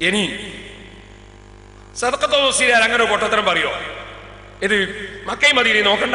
ഇനി സദക്കത്തോസിയാൽ അങ്ങനെ ഒരു പൊട്ടത്തരം പറയോ? ഇത് മക്കൈ മദീനെ നോക്കണ്ട.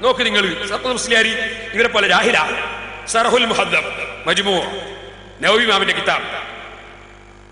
നോക്ക് നിങ്ങൾ സദക്കത്തോസിയാരി ഇവരെ പോലെ രാഹില സർഹുൽ മുഹദ്ദബ് മജ്മൂ നവവി മാമിന്റെ കിതാബ്.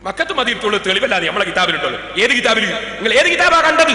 മക്കത്ത് മദീനത്തുള്ള തെളിവല്ലാതെ നമ്മളെ കിതാബിലുണ്ടല്ലോ. ഏത് കിതാബിൽ നിങ്ങൾ ഏത് കിതാബാ കണ്ടത്?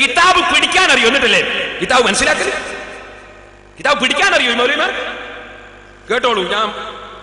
കിതാബ് പിടിക്കാൻ അറിയോ എന്നിട്ടല്ലേ? കിതാബ് മനസ്സിലാക്കൽ? കിതാബ് പിടിക്കാൻ അറിയോ മൗലിമാർ കേട്ടോളൂ ഞാൻ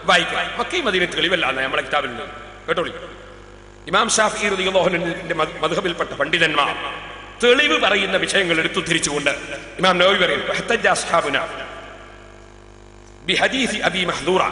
വായിക്കാം. മക്കൈ മദീന തെളിവല്ലാതെ നമ്മളെ കിതാബിലുണ്ട്. കേട്ടോളൂ. ഇമാം ഷാഫി റളിയല്ലാഹുവിന്റെ മധുഹബിൽപ്പെട്ട പണ്ഡിതന്മാർ തെളിവ് പറയുന്ന വിഷയങ്ങൾ എടുത്തു തിരിച്ചുകൊണ്ട് ഇമാം നവവി പറയും "വഹ്തജ്ജ അസ്ഹാബുന بحديث أبي محذورة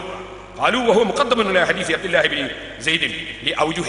قالوا وهو مقدم على حديث عبد الله بن زيد لأوجه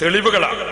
തെളിവുകളാണ്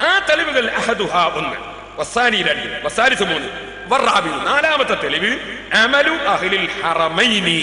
ആ തെളിവുകൾ അഹദുഹ ഒന്ന് വസാനി രണ്ട് വസാലിസ് മൂന്ന് വറാബി നാലാമത്തെ തെളിവ് അമലു അഹ്ലിൽ ഹറമൈനി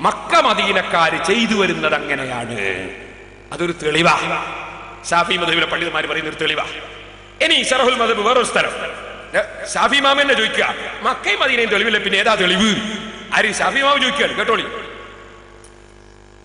മക്ക മദീനക്കാര് ചെയ്തു വരുന്നത് അങ്ങനെയാണ് അതൊരു തെളിവാ ഷാഫി മദബിലെ പണ്ഡിതന്മാർ പറയുന്ന ഒരു തെളിവാ ഇനി ഷറഹുൽ മദബ് വേറൊരു സ്ഥലം ഏ, ഷാഫി മാമനെ ചോദിക്കുക മക്കയും മദീനയും തെളിവില്ല പിന്നെ ഏതാ തെളിവ് ആര് ഷാഫി മാമ ചോദിക്കുകയാണ് കേട്ടോളി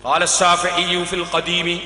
قال الشافعي في القديم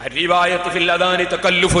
الرواية في الأذان تكلف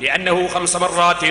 لأنه خمس مرات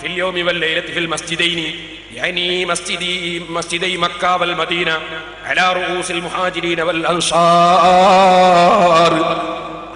في اليوم والليلة في المسجدين يعني مسجدي مسجدي مكة والمدينة على رؤوس المهاجرين والأنصار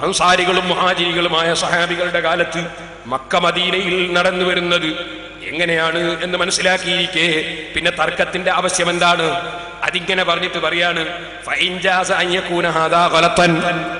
അൻസാരികളും മഹാജിരികളുമായ സഹാബികളുടെ കാലത്ത് മക്ക മദീനയിൽ നടന്നു വരുന്നത് എങ്ങനെയാണ് എന്ന് മനസ്സിലാക്കിയിരിക്കെ. പിന്നെ തർക്കത്തിന്റെ ആവശ്യം എന്താണ് അതിങ്ങനെ പറഞ്ഞിട്ട് പറയാണ്.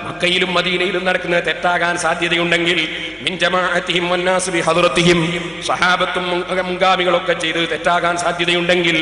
മക്കയിലും മദീനയിലും നടക്കുന്ന തെറ്റാകാൻ സാധ്യതയുണ്ടെങ്കിൽ മുൻഗാമികളൊക്കെ ചെയ്ത് തെറ്റാകാൻ സാധ്യതയുണ്ടെങ്കിൽ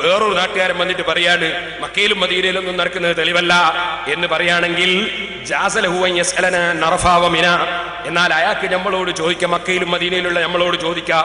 വേറൊരു നാട്ടുകാരൻ വന്നിട്ട് പറയാണ് മക്കയിലും മദീനയിലും ഒന്നും നടക്കുന്നത് തെളിവല്ല. എന്ന് പറയുകയാണെങ്കിൽ എന്നാൽ അൻ അയാൾക്ക് നമ്മളോട് ചോദിക്കാം മക്കയിലും മദീനയിലുള്ള നമ്മളോട് ചോദിക്കാം.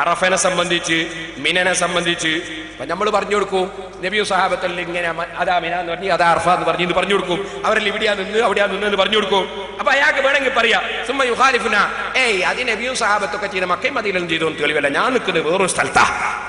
അറഫനെ സംബന്ധിച്ച് മിനനെ സംബന്ധിച്ച്. അപ്പൊ നമ്മൾ പറഞ്ഞു കൊടുക്കും നബിയു സഹാബത്തൽ ഇങ്ങനെ അതാ മിന എന്ന് പറഞ്ഞു അതാ അർഫ എന്ന് പറഞ്ഞു ഇത് പറഞ്ഞു കൊടുക്കും. അവരിൽ ഇവിടെയാ നിന്ന് അവിടെയാ നിന്ന് എന്ന് പറഞ്ഞു കൊടുക്കും. അപ്പൊ അയാൾക്ക് വേണമെങ്കിൽ പറയാ സുമ്മ യുഹാലിഫുന ഏയ് അത് നബിയു സഹാബത്തൊക്കെ ചെയ്ത മക്കയും മദീനും ചെയ്തു തെളിവല്ല. ഞാൻ നിൽക്കുന്നത് വേറൊരു സ്ഥലത്താ.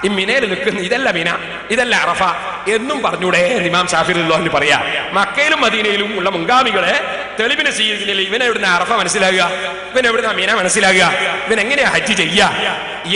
ഈ മിനയിൽ നിൽക്കുന്ന ഇതല്ല മിന ഇതല്ല അറഫ. എന്നും പറഞ്ഞൂടെ ഇമാം ഷാഫിറുല്ലാഹിന് പറയാ. മക്കയിലും മദീനയിലും ഉള്ള മുൻഗാമികളെ തെളിവിന് സ്വീകരിക്കുന്നില്ല. ഇവൻ എവിടുന്ന അറഫ മനസ്സിലാകുക ഇവൻ എവിടുന്ന മീന മനസ്സിലാകുക ഇവൻ എങ്ങനെയാ ഹജ്ജ് ചെയ്യുക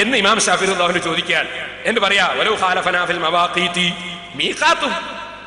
എന്ന് ഇമാം ഷാഫിറുല്ലാഹിന് ചോദിക്കാൻ എന്ന് പറയാ?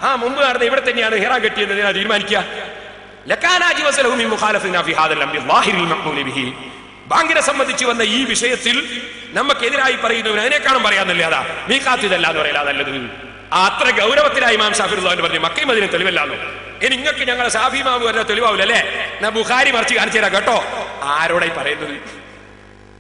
ആ മുമ്പ് നടന്ന ഇവിടെ തന്നെയാണ് ഹിറ കെട്ടിയത്. തീരുമാനിക്കുക? ബാങ്കിനെ സംബന്ധിച്ച് വന്ന ഈ വിഷയത്തിൽ നമുക്കെതിരായി പറയുന്നവന് അതിനേക്കാളും പറയാന്നല്ലേ അതാ മീഖാത്ത് ഇതല്ലാന്ന് നല്ലത്. അത്ര ഗൗരവത്തിലായി മാം ഷാഫിർ പറഞ്ഞു മക്കയും അതിന് തെളിവല്ലാന്നു? ഇനി നിങ്ങൾക്ക് ഞങ്ങളെ ഷാഫി മാമു വരുന്ന തെളിവാവില്ല അല്ലേ ഞാൻ ബുഖാരി മറിച്ച് കാണിച്ചു തരാം കേട്ടോ ആരോടായി പറയുന്നത്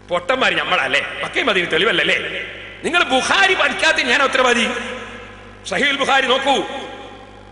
പൊട്ടന്മാര് നമ്മളല്ലേ മക്കയും അതിന് തെളിവല്ലല്ലേ നിങ്ങൾ ബുഖാരി പഠിക്കാത്ത ഞാൻ ഉത്തരവാദി സഹീൽ ബുഖാരി നോക്കൂ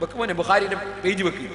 വെക്ക് മോനെ ബുഖാരിന്റെ പേജ് വെക്ക്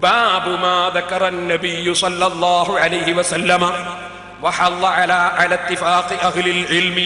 باب ما ذكر النبي صلى الله عليه وسلم وحض على على اتفاق أهل العلم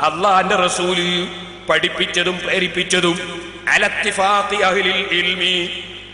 അള്ളാന്റെ റസൂൽ പഠിപ്പിച്ചതും പ്രേരിപ്പിച്ചതും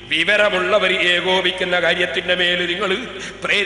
വിവരമുള്ളവർ ഏകോപിക്കുന്ന കാര്യത്തിന്റെ മേൽ നിങ്ങൾ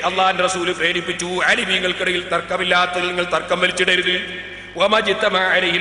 അള്ളാന്റെ റസൂൽ പ്രേരിപ്പിച്ചു. അലിമീങ്ങൾക്കിടയിൽ തർക്കമില്ലാത്തതിൽ നിങ്ങൾ തർക്കം വലിച്ചിടരുത്.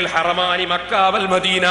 ഹറമാനി മദീന.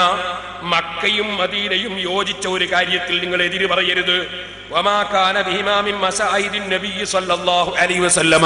മക്കയും മദീനയും യോജിച്ച ഒരു കാര്യത്തിൽ നിങ്ങൾ എതിര് പറയരുത്. وما كان بهما من مساعد النبي صلى الله عليه وسلم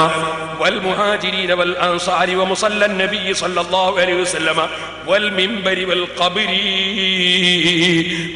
والمهاجرين والأنصار ومصلى النبي صلى الله عليه وسلم والمنبر والقبر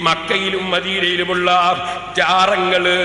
മക്കയിലും മദീനയിലുമുള്ള ജാറങ്ങള്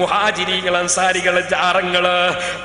മുഹാജിരികൾ അൻസാരികളെ ജാറങ്ങള്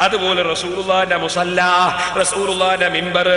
അതുപോലെ റസൂലുള്ളാന്റെ മുസല്ല റസൂലുള്ളാന്റെ മിമ്പർ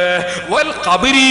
വൽ ഖബരി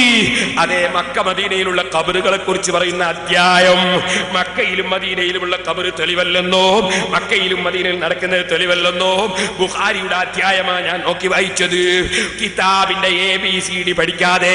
അതേ മക്ക മദീനയിലുള്ള കബറുകളെ കുറിച്ച് പറയുന്ന അധ്യായം മക്കയിലും മദീനയിലുമുള്ള കബറ് തെളിവല്ലെന്നോ മക്കയിലും മദീനയിൽ നടക്കുന്നത് തെളിവല്ലെന്നോ? ബുഹാരിയുടെ അധ്യായമാണ് ഞാൻ നോക്കി വായിച്ചത്. കിതാബിന്റെ എ ബി സി ഡി പഠിക്കാതെ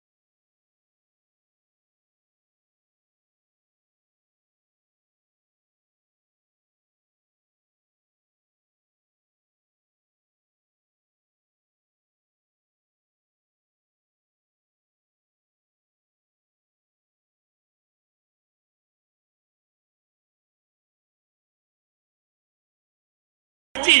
നൂറ്റി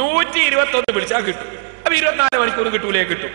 നൂറ്റി ഇരുപത്തി ഒന്ന് വിളിച്ചാൽ കിട്ടും. അപ്പൊ ഇരുപത്തിനാല് മണിക്കൂർ കിട്ടൂലേ കിട്ടും.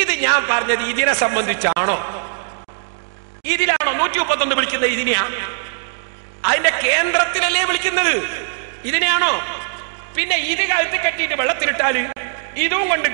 ഇത് ഞാൻ പറഞ്ഞത് ഇതിനെ സംബന്ധിച്ചാണോ? ഇതിലാണോ നൂറ്റി മുപ്പത്തൊന്ന് വിളിക്കുന്നത് ഇതിനെയാ? അതിന്റെ കേന്ദ്രത്തിലല്ലേ വിളിക്കുന്നത്? ഇതിനെയാണോ? പിന്നെ ഇത് കഴുത്തി കെട്ടിയിട്ട് വെള്ളത്തിലിട്ടാൽ ഇതും കൊണ്ട്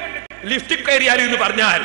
ലിഫ്റ്റിൽ കയറിയാലും എന്ന് പറഞ്ഞാൽ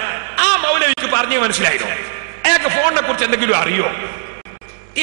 ആ മൗലവിക്ക് പറഞ്ഞു മനസ്സിലായോ അയാൾക്ക് ഫോണിനെ കുറിച്ച് എന്തെങ്കിലും അറിയോ?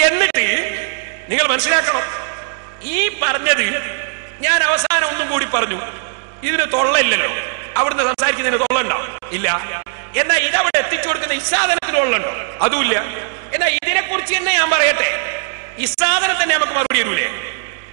എന്നിട്ട് നിങ്ങൾ മനസ്സിലാക്കണം. ഈ പറഞ്ഞത് ഞാൻ അവസാനം ഒന്നും കൂടി പറഞ്ഞു ഇതിന് തൊള്ളയില്ലല്ലോ. അവിടുന്ന് സംസാരിക്കുന്നതിന് തൊള്ളുണ്ടോ ഇല്ല. എന്നാ ഇതവിടെ എത്തിച്ചു കൊടുക്കുന്ന ഇസാധനത്തിന് തൊള്ളുണ്ടോ അതുമില്ല. എന്നാ ഇതിനെ കുറിച്ച് തന്നെ ഞാൻ പറയട്ടെ. ഇസാധനം തന്നെ നമുക്ക് മറുപടി തരൂലേ?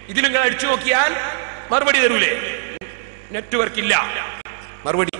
ഇതിലും അടിച്ചു നോക്കിയാൽ മറുപടി തരൂലേ? നെറ്റ്വർക്ക് ഇല്ല. മറുപടി.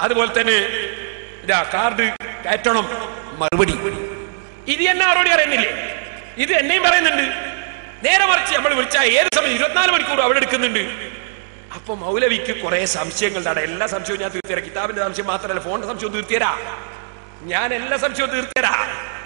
അതുപോലെ തന്നെ ഇതാ കാർഡ് കയറ്റണം. മറുപടി. ഇത് എന്നെ മറുപടി അറിയുന്നില്ലേ ഇത് എന്നെയും പറയുന്നുണ്ട്. നേരെ മറിച്ച് നമ്മൾ വിളിച്ചാൽ ഏത് സമയം ഇരുപത്തിനാല് മണിക്കൂർ അവിടെ എടുക്കുന്നുണ്ട്. അപ്പൊ മൗലവിക്ക് കുറെ സംശയങ്ങളുടെ എല്ലാ സംശയവും ഞാൻ തീർത്തരാ. കിതാബിന്റെ സംശയം മാത്രമല്ല ഫോണിന്റെ സംശയവും തീർത്തരാ. ഞാൻ എല്ലാ സംശയവും തീർത്തരാ.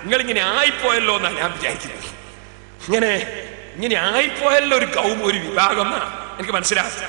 നിങ്ങൾ ഇങ്ങനെ ആയിപ്പോയല്ലോ എന്നാ ഞാൻ വിചാരിക്കുന്നത്. ഇങ്ങനെ ഇങ്ങനെ ആയിപ്പോയല്ലോ ഒരു കൗം ഒരു വിഭാഗം എന്നാ എനിക്ക് മനസ്സിലാക്കുക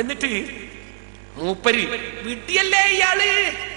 എന്നിട്ട് മൂപ്പര് വിട്ടിയല്ലേ ഇയാൾ?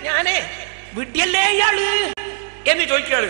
ഞാനേ വിട്ടിയല്ലേ ഇയാൾ? എന്ന് ചോദിക്കാൾ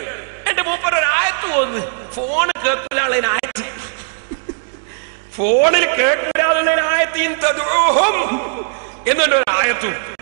എന്റെ മൂപ്പർ ഒരു ആയത്ത് പോന്ന് ഫോണ് കേൾക്കില്ല ആയത്ത് ഫോണിൽ എന്നുള്ള ഒരു ആയത്തും.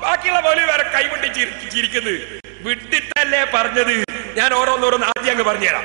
ബാക്കിയുള്ള പോലെ വേറെ കൈവിട്ടി ചിരി- ചിരിക്കുന്നത് വിട്ടിട്ടല്ലേ പറഞ്ഞത്? ഞാൻ ഓരോന്നോരോന്ന് ആദ്യം അങ്ങ് പറഞ്ഞുതരാം.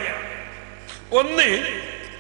ഒന്ന്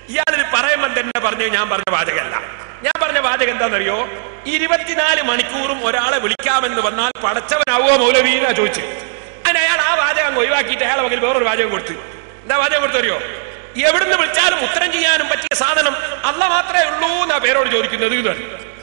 ഇയാളിൽ പറയുമ്പോൾ തന്നെ പറഞ്ഞു ഞാൻ പറഞ്ഞ വാചകമല്ല. ഞാൻ പറഞ്ഞ വാചകം എന്താണെന്നറിയോ? ഇരുപത്തിനാല് മണിക്കൂറും ഒരാളെ വിളിക്കാമെന്ന് വന്നാൽ പടച്ചവനാവോ മൗലവീന ചോദിച്ചു അതിന് അയാൾ ആ വാചകം ഒഴിവാക്കിയിട്ട് അയാളെ മകൻ വേറൊരു വാചകം കൊടുത്തു. എന്താ വാചകം കൊടുത്തറിയോ? എവിടുന്ന് വിളിച്ചാലും ഉത്തരം ചെയ്യാനും പറ്റിയ സാധനം അല്ല മാത്രമേ ഉള്ളൂ എന്നാ പേരോട് ചോദിക്കുന്നത്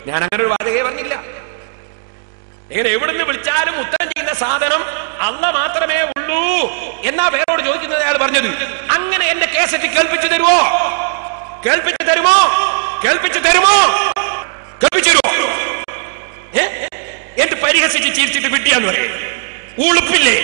ഞാൻ അങ്ങനെ ഒരു വാചകേ പറഞ്ഞില്ല. ഇങ്ങനെ എവിടുന്ന് വിളിച്ചാലും ഉത്തരം ചെയ്യുന്ന സാധനം അല്ല മാത്രമേ ഉള്ളൂ എന്നാ പേരോട് ചോദിക്കുന്നത് അയാൾ പറഞ്ഞത്. അങ്ങനെ എന്റെ കേസറ്റ് കേൾപ്പിച്ചു തരുമോ കേൾപ്പിച്ചു തരുമോ? കേൾപ്പിച്ചു തരുമോ? കേൾപ്പിച്ചു തരുമോ? എന്നിട്ട് പരിഹസിച്ച് ചിരിച്ചിട്ട് വിട്ടിയാന്ന് പറയും. ഉളുപ്പില്ലേ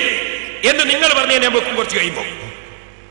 എന്ന് നിങ്ങൾ പറഞ്ഞു ഞാൻ കുറച്ച് കഴിയുമ്പോ.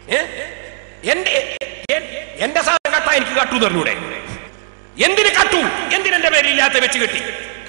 ഏ? എന്റെ എന്റെ സാധനം കട്ടാ എനിക്ക് കട്ടു തരണൂടെ എന്തിന് കട്ടു? എന്തിനെന്റെ പേരില്ലാത്ത വെച്ച് കെട്ടി?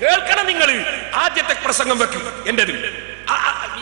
കേൾക്കണം നിങ്ങൾ ആദ്യത്തെ പ്രസംഗം വെക്കും. എന്റേത്?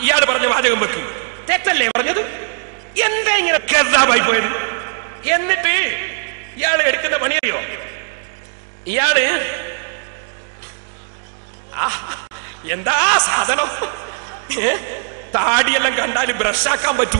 ഇയാൾ പറഞ്ഞ വാചകം വെക്കും. തെറ്റല്ലേ പറഞ്ഞത്? എന്താ ഇങ്ങനെ കെതാബായി പോയത്? എന്നിട്ട് ഇയാൾ എടുക്കുന്ന പണിയറിയോ? ഇയാൾ എന്താ സാധനം? താടിയെല്ലാം കണ്ടാൽ ബ്രഷാക്കാൻ പറ്റൂ.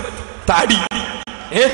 താടി. ഏ?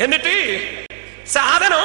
എന്നിട്ട് സാധനം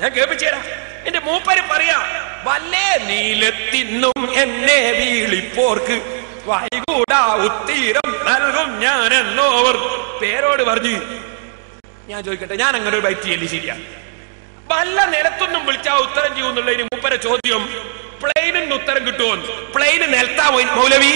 ഞാൻ കേൾപ്പിച്ചു തരാം. എന്റെ മൂപ്പര് പറയാ വല്ലേ നീലത്തിന്നും എന്നെ വീളിപ്പോർക്ക് വൈകൂടാ ഉത്തീരം നൽകും ഞാൻ എന്നോവർ പേരോട് പറഞ്ഞു ഞാൻ ചോദിക്കട്ടെ ഞാൻ അങ്ങനെ ഒരു ബൈറ്റ് ശരിയാ? വല്ല നിലത്തൊന്നും വിളിച്ചാ ഉത്തരം ചെയ്യുന്നുള്ളതിന് മൂപ്പര ചോദ്യം പ്ലെയിനിന് ഉത്തരം കിട്ടുമോ? പ്ലെയിന് നിലത്താ മൗലവി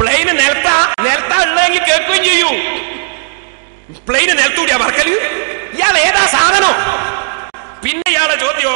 പ്ലെയിന് നിലത്താ നിലത്താ ഉള്ളതെങ്കിൽ കേൾക്കുകയും ചെയ്യൂ. പ്ലെയിന് നിലത്തൂടിയാ പറക്കൽ? ഇയാൾ ഏതാ സാധനം? പിന്നെ ഇയാളെ ചോദ്യോ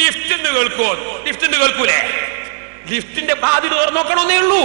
ലിഫ്റ്റ് കേൾക്കുമോ ലിഫ്റ്റ് കേൾക്കൂലേ? ലിഫ്റ്റിന്റെ പാതി തുറന്നോക്കണമെന്നേ ഉള്ളൂ.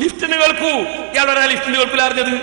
ലിഫ്റ്റിന് കേൾക്കൂ. ഇയാൾ ഒരാ ലിഫ്റ്റിന് കേൾക്കില്ല അറിഞ്ഞത്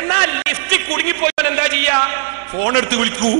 എന്നാൽ ലിഫ്റ്റ് കുടുങ്ങിപ്പോയവൻ എന്താ ചെയ്യാ? ഫോൺ എടുത്ത് വിളിക്കൂ.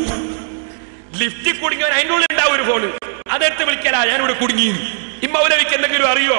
ലിഫ്റ്റിൽ കുടുങ്ങിയവൻ അതിന്റെ ഉള്ളിൽ ഉണ്ടാവും ഒരു ഫോണ് അതെടുത്ത് വിളിക്കലാ ഞാനിവിടെ കുടുങ്ങി. ഈ മൗലവിക്ക് എന്തെങ്കിലും അറിയോ?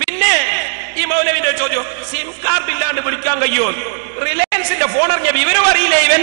പിന്നെ ഈ മൗലവിന്റെ ചോദ്യം സിം കാർഡ് ഇല്ലാണ്ട് വിളിക്കാൻ കഴിയോ? റിലയൻസിന്റെ ഫോൺ അറിഞ്ഞ വിവരം അറിയില്ലേ ഇവൻ.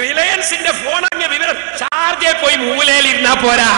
റിലയൻസിന്റെ ഫോൺ അറിഞ്ഞ വിവരം ചാർജ് പോയി മൂലയിൽ ഇരുന്നാ പോരാ.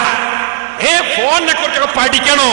ഏ ഫോണിനെ കുറിച്ചൊക്കെ പഠിക്കണോ?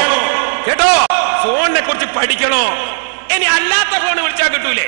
കേട്ടോ? ഫോണിനെ കുറിച്ച് പഠിക്കണോ? ഇനി അല്ലാത്ത ഫോൺ വിളിച്ചാൽ കിട്ടൂലേ?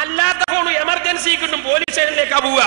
അല്ലാത്ത ഫോൺ എമർജൻസി കിട്ടും പോലീസ് സ്റ്റേഷനിലേക്കാ പോവുക.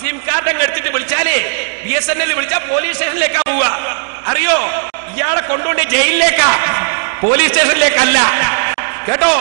സിം കാർഡ് അങ്ങ് എടുത്തിട്ട് വിളിച്ചാലേ ബി എസ് എൻ എൽ വിളിച്ചാൽ പോലീസ് സ്റ്റേഷനിലേക്കാ പോവുക. അറിയോ? ഇയാളെ കൊണ്ടുകൊണ്ട് ജയിലിലേക്കാ. പോലീസ് സ്റ്റേഷനിലേക്കല്ല. കേട്ടോ?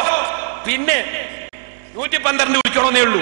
പിന്നെ നൂറ്റി പന്ത്രണ്ട് വിളിക്കണമെന്നേ ഉള്ളൂ.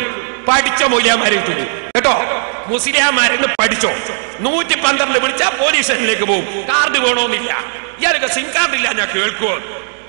പഠിച്ച മൂല്യമാരെ വിളിക്കുന്നു കേട്ടോ? മുസ്ലിയാമാരെന്ന് പഠിച്ചോ? നൂറ്റി പന്ത്രണ്ട് വിളിച്ചാൽ പോലീസ് സ്റ്റേഷനിലേക്ക് പോകും. കാർഡ് വേണമെന്നില്ല ഇയാൾക്ക് സിം കാർഡ് ഇല്ല ഞാൻ കേൾക്കുമോ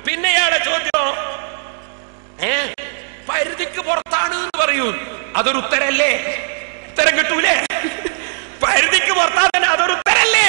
പിന്നെ ഇയാളെ ചോദ്യം ഏ? പരിധിക്ക് പുറത്താണ് എന്ന് പറയൂ. അതൊരു ഉത്തരല്ലേ? ഉത്തരം കിട്ടൂലേ? പരിധിക്ക് പുറത്താ തന്നെ അതൊരു ഉത്തരല്ലേ?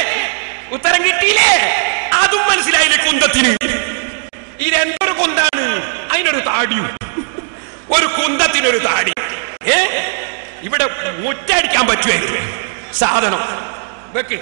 ഉത്തരം കിട്ടിയില്ലേ? അതും മനസ്സിലായില്ലേ കുന്തത്തിന്? ഇതെന്തൊരു കുന്താണ്. അതിനൊരു താടിയും ഒരു കുന്തത്തിനൊരു താടി ഏ? ഇവിടെ മുറ്റടിക്കാൻ പറ്റുമായിരുന്നു സാധനം. വെക്ക്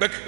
വെക്ക്.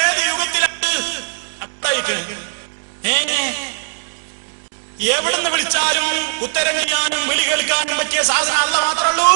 ഏത് യുഗത്തിലാണ് എവിടുന്ന് വിളിച്ചാലും ഉത്തരം ചെയ്യാനും വിളി കേൾക്കാനും പറ്റിയ സാധനം അല്ല മാത്രമുള്ളൂ.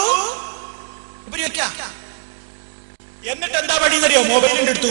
എന്നിട്ട് എന്താ വഴി എന്നറിയോ മൊബൈലിന്റെ അടുത്ത്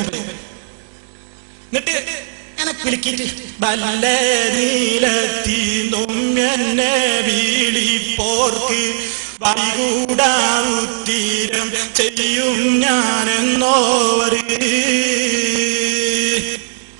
എന്നിട്ട് എനക്ക് വിളിക്കിട്ട് നീലത്തി എന്നെ വിളിപ്പോർക്ക് വൈകൂടാ ഉത്തീരം ചെയ്യും ഞാനെന്നോവർ.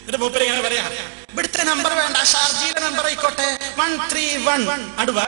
എന്റെ മൂപ്പര് ഇങ്ങനെ പറയാ ഇവിടുത്തെ നമ്പർ വേണ്ട ഷാർജിയിലെ നമ്പർ ആയിക്കോട്ടെ. വൺ ത്രീ വൺ അങ്ങോട്ട് വാ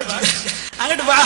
അങ്ങോട്ട് വാ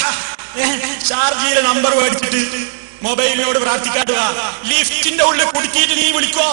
ഏ, ഷാർജിയിലെ നമ്പർ മേടിച്ചിട്ട് മൊബൈലിനോട് പ്രാർത്ഥിക്കാട്ട് വാ ലിഫ്റ്റിന്റെ ഉള്ളിൽ കുടുക്കിയിട്ട് നീ വിളിക്കോ.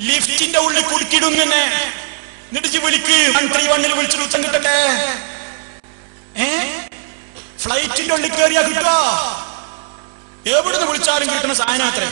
ലിഫ്റ്റിന്റെ ഉള്ളിൽ കുടുക്കിടും തന്നെ എന്നിട്ട് വിളിക്ക്. വൺ ത്രീ വണ്ണിൽ വിളിച്ചിട്ട് ഉച്ചം കിട്ടട്ടെ. ഏ? ഫ്ലൈറ്റിന്റെ ഉള്ളിൽ കയറിയാ കിട്ടുക എവിടുന്ന് വിളിച്ചാലും കിട്ടുന്ന സാധനാത്ര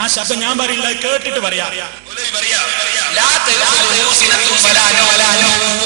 ആ ശബ്ദം ഞാൻ പറയില്ല കേട്ടിട്ട് പറയാ. ലാ തഅഖുദുഹു സിനത്തും വലാ നൗം.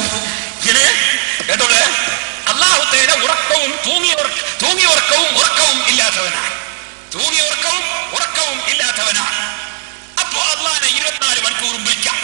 ഇങ്ങനെ കേട്ടോളെ? അള്ളാഹു ഉറക്കവും തൂങ്ങി തൂങ്ങി ഉറക്കവും ഉറക്കവും ഇല്ലാത്തവനാണ്. തൂങ്ങി ഉറക്കവും ഉറക്കവും ഇല്ലാത്തവനാണ്. അപ്പോ അള്ളാനെ ഇരുപത്തിനാല് മണിക്കൂറും വിളിക്കാം.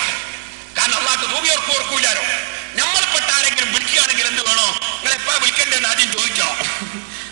കാരണം അള്ളാഹ് തൂങ്ങിയ ഉറക്കം ഉറക്കൂലാരോ നമ്മൾപ്പെട്ട ആരെങ്കിലും വിളിക്കുകയാണെങ്കിൽ എന്ത് വേണോ? നിങ്ങൾ എപ്പാ വിളിക്കേണ്ടതെന്ന് ആദ്യം ചോദിക്കോ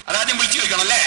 അതാദ്യം വിളിച്ചു ചോദിക്കണം അല്ലേ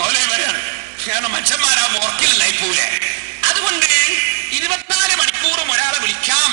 അവലെ വരാണ് കാരണം മനുഷ്യന്മാരാ ഉറക്കിലായി പോലെ അതുകൊണ്ട് ഇരുപത്തിനാല് മണിക്കൂറും ഒരാളെ വിളിക്കാം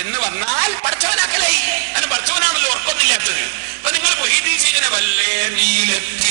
എന്ന് വന്നാൽ പഠിച്ചവനാക്കലായി അത് പഠിച്ചവനാണല്ലോ ഉറക്കൊന്നില്ലാത്തത് അപ്പൊ നിങ്ങൾ വൈദീശികനെ വല്ലേ നീലെത്തിന്നു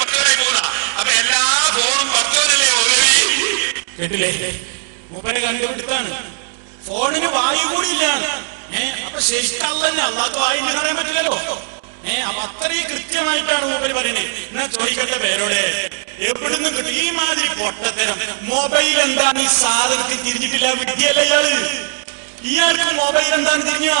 എന്താണ് തിരിഞ്ഞോ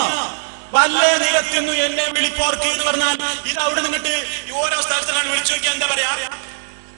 വല്ലേ നിരത്തുന്നു എന്നെ വിളിപ്പോർക്ക് എന്ന് പറഞ്ഞാൽ ഇത് അവിടെ നിന്നിട്ട് ഓരോ സ്ഥലത്തിലാണ് വിളിച്ചു നോക്കിയാൽ എന്താ പറയാ?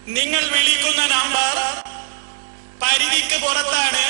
നിങ്ങൾ വിളിക്കുന്ന നമ്പർ പരിധിക്ക് പുറത്താണ്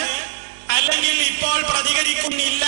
അല്ലെങ്കിൽ ഇപ്പോൾ പ്രതികരിക്കുന്നില്ല.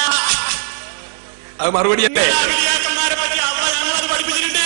അത് പറ്റി ഞങ്ങളത് പഠിപ്പിച്ചിട്ടുണ്ട്.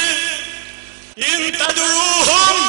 തദുഊഹും.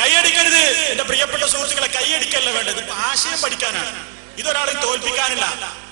കൈയടിക്കരുത്. എന്റെ പ്രിയപ്പെട്ട സുഹൃത്തുക്കളെ കൈയടിക്കല്ല വേണ്ടത്. ആശയം പഠിക്കാനാണ്. ഇതൊരാളെ തോൽപ്പിക്കാനില്ല.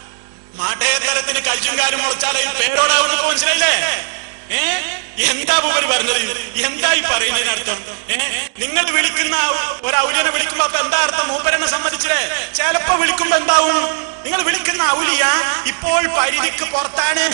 മാട്ടയത്തരത്തിന് കജ്ജുംകാരും മുളച്ചാലേ പേരോടാവുന്ന മനസ്സിലായില്ലേ എന്താ ഉപരി പറഞ്ഞത്? എന്താ ഈ പറയുന്നതിനർത്ഥം നിങ്ങൾ വിളിക്കുന്ന ഒരു ഔലിയനെ വിളിക്കുമ്പോ അപ്പൊ എന്താ അർത്ഥം? മൂപ്പരനെ സംബന്ധിച്ചില്ലേ? ചിലപ്പോ വിളിക്കുമ്പോ എന്താവും? നിങ്ങൾ വിളിക്കുന്ന ഔലിയ ഇപ്പോൾ പരിധിക്ക് പുറത്താണ്.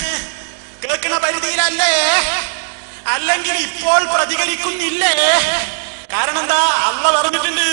കേൾക്കുന്ന പരിധിയിലല്ലേ? അല്ലെങ്കിൽ ഇപ്പോൾ പ്രതികരിക്കുന്നില്ലേ? കാരണം എന്താ? അല്ല പറഞ്ഞിട്ടുണ്ട്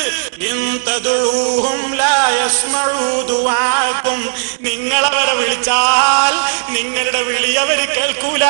നിങ്ങളവരെ വിളിച്ചാൽ നിങ്ങളുടെ വിളി അവർ കേൾക്കൂല.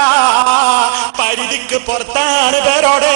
പരിധിക്ക് പുറത്താണ് പേരോടെ.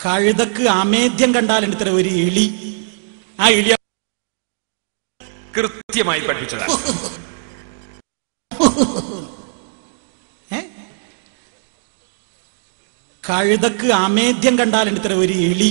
കഴുതക്ക് അമേദ്യം കണ്ടാൽ ഇത്ര ഒരു എലി. ആ എലി കൃത്യമായി പഠിപ്പിച്ചതാണ് ഏ? കഴുതക്ക് അമേദ്യം കണ്ടാൽ ഇത്ര ഒരു എലി.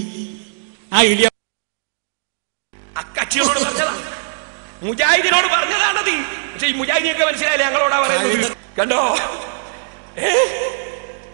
ആ എലി അക്കച്ചിയോട് പറഞ്ഞതാ. മുജാഹിദിനോട് പറഞ്ഞതാണത് പക്ഷെ ഈ മുജാഹിദിയൊക്കെ മനസ്സിലായില്ലേ ഞങ്ങളോടാ പറയുന്നത്? കണ്ടോ? ഏ?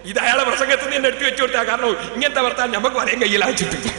ഇത് അയാളെ പ്രസംഗത്തിൽ നിന്ന് എടുത്തു വെച്ചു കൊടുത്താ. കാരണം ഇങ്ങനത്തെ വർത്താൻ നമുക്ക് പറയാൻ കയ്യിലാച്ചിട്ടില്ല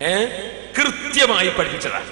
ഏ? കൃത്യമായി പഠിപ്പിച്ചതാണ്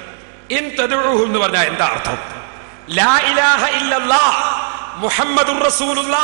എന്ന് പറഞ്ഞാൽ എന്താ അർത്ഥം? ലാ ഇലാഹ ഇല്ലല്ലാ. മുഹമ്മദുർ റസൂലുള്ള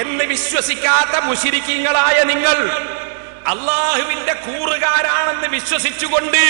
എന്ന് വിശ്വസിക്കാത്ത മുശിരിക്കീങ്ങളായ നിങ്ങൾ അള്ളാഹുവിന്റെ കൂറുകാരാണെന്ന് വിശ്വസിച്ചുകൊണ്ട്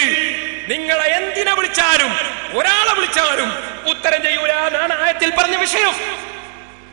നിങ്ങളെ എന്തിനെ വിളിച്ചാലും ഒരാളെ വിളിച്ചാലും ഉത്തരം ചെയ്യൂല എന്നാണ് ആയത്തിൽ പറഞ്ഞ വിഷയം.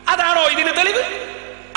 അതാണോ ഇതിന് തെളിവ്?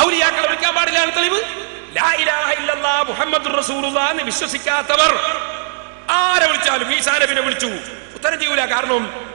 ഔലിയാക്കളെ വിളിക്കാൻ പാടില്ലാണ് തെളിവ്? റസൂലുള്ളാഹ് എന്ന് വിശ്വസിക്കാത്തവർ ആരെ വിളിച്ചാലും ഈസാ നബിനെ വിളിച്ചു. ഉത്തരം ചെയ്യൂല. കാരണം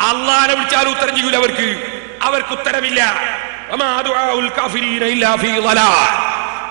അല്ലാഹനെ വിളിച്ചാലും ഉത്തരം ചെയ്യൂല അവർക്ക്. അവർക്ക് ഉത്തരമില്ല.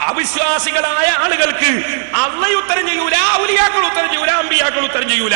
അവിശ്വാസികളായ ആളുകൾക്ക് അള്ള ഉത്തരം ചെയ്യൂല ഔലിയാക്കൾ ഉത്തരം ചെയ്യൂല അമ്പിയാക്കൾ ഉത്തരം ചെയ്യൂല.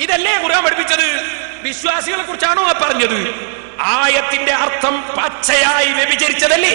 ഇതല്ലേ ഖുർആൻ പഠിപ്പിച്ചത്? വിശ്വാസികളെ കുറിച്ചാണോ പറഞ്ഞത്? ആയത്തിന്റെ അർത്ഥം പച്ചയായി വ്യഭിചരിച്ചതല്ലേ?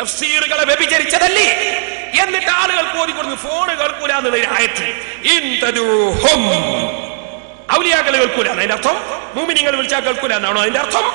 തഫ്സീറുകളെ വ്യഭിചരിച്ചതല്ലേ? എന്നിട്ട് ആളുകൾക്ക് ഓതിക്കൊടുത്ത് ഫോണ് കേൾക്കൂല എന്നുള്ള അതിന്റെ അർത്ഥം മൂമിനിങ്ങൾ വിളിച്ചാൽ കേൾക്കൂല എന്നാണോ അതിന്റെ അർത്ഥം?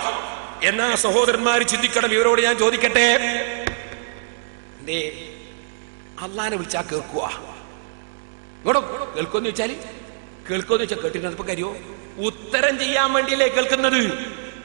എന്നാ സഹോദരന്മാർ ചിന്തിക്കണം ഇവരോട് ഞാൻ ചോദിക്കട്ടെ? അള്ളാനെ വിളിച്ചാ കേൾക്കുക ഇങ്ങോട്ടോ കേൾക്കുമെന്ന് വെച്ചാൽ കേൾക്കുമെന്ന് വെച്ചാൽ കേട്ടിരുന്നപ്പോ കാര്യോ? ഉത്തരം ചെയ്യാൻ വേണ്ടിയല്ലേ കേൾക്കുന്നത്.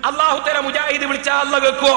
അള്ളാഹുത്തര മുജാഹിദ് വിളിച്ചാ അല്ല കേൾക്കുവോ.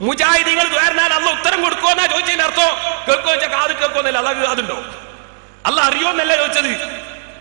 മുജാഹിദികൾ ദ്വാരനാൽ അല്ല ഉത്തരം കൊടുക്കുമെന്നാ ചോദിച്ചതിന്റെ അർത്ഥം? കേൾക്കുക വെച്ചാൽ കാത് കേൾക്കുമെന്നല്ല അല്ല അതുണ്ടോ? അല്ല അറിയോന്നല്ല ചോദിച്ചത്?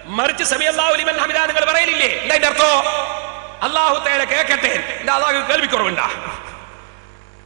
മറിച്ച് സമയ അള്ളാഹുലിമൻ നിങ്ങൾ പറയലില്ലേ? എന്താ അതിന്റെ അർത്ഥം? അള്ളാഹു തേല കേക്കട്ടെ. എന്റെ അള്ളാഹു കേൾവിക്കുറവുണ്ടാ.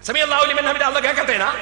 സമയ അള്ളാഹുലിമൻ ഹമിദ അല്ല കേക്കട്ടേനാ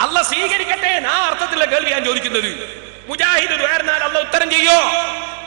അല്ല സ്വീകരിക്കട്ടെ ആ അർത്ഥത്തിലുള്ള കേൾവി ഞാൻ ചോദിക്കുന്നത്? മുജാഹിദ് ദ്വാരനാൽ അല്ല ഉത്തരം ചെയ്യോ?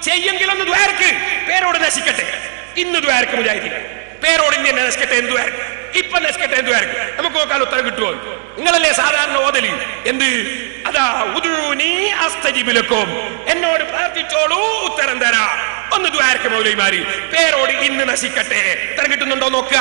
ചെയ്യെങ്കിലൊന്ന് ദ്വാരക്ക്. പേരോട് നശിക്കട്ടെ. ഇന്ന് ദ്വാരക്ക് മുജാഹിദിന് പേരോട് ഇന്ന് തന്നെ എന്തുമായിരിക്കും ഇപ്പൊ നെസ്കെട്ട് എന്തുമായിരിക്കും നമുക്ക് നോക്കാൻ ഉത്തരം കിട്ടുമോ? നിങ്ങളല്ലേ സാധാരണ ഓതലി? എന്ത്? അതാ ഉദൂനി അസ്തജിബിലക്കും. എന്നോട് പ്രാർത്ഥിച്ചോളൂ ഉത്തരം തരാ. ഒന്ന് ദ്വാരക്ക് മൗലൈമാരി പേരോട് ഇന്ന് നശിക്കട്ടെ. ഉത്തരം കിട്ടുന്നുണ്ടോ നോക്കുക?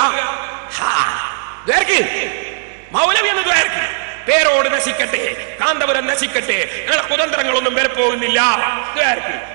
മൗലവി എന്ന് ദ്വാരക്ക് പേരോട് നശിക്കട്ടെ. കാന്തപുരം നശിക്കട്ടെ. ഞങ്ങളെ കുതന്ത്രങ്ങളൊന്നും വരെ പോകുന്നില്ല.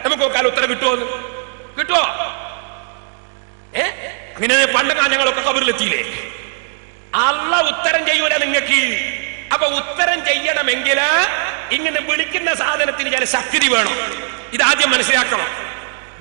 നമുക്ക് നോക്കാൻ ഉത്തരം കിട്ടുമോ കിട്ടോ കിട്ടുമോ? ഏ? അങ്ങനെ പണ്ട് ഞങ്ങളൊക്കെ കബറിലെത്തിയില്ലേ അല്ല ഉത്തരം ചെയ്യൂല നിങ്ങൾക്ക് അപ്പൊ ഉത്തരം ചെയ്യണമെങ്കിൽ ഇങ്ങനെ വിളിക്കുന്ന സാധനത്തിന് ചില ശക്തി വേണം ഇതാദ്യം മനസ്സിലാക്കണം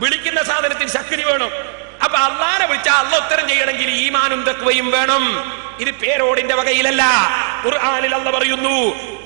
വിളിക്കുന്ന സാധനത്തിന് ശക്തി വേണം അപ്പൊ അള്ളാനെ വിളിച്ചാൽ അല്ല ഉത്തരം ചെയ്യണമെങ്കിൽ ഈമാനും തക്വയും വേണം ഇത് പേരോടിന്റെ വകയിലല്ല ഖുർആനിൽ അല്ല പറയുന്നു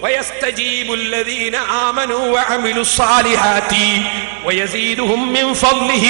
വയസ്തജീബു الذين آمنوا وعملوا الصالحات ويزيدهم من فضله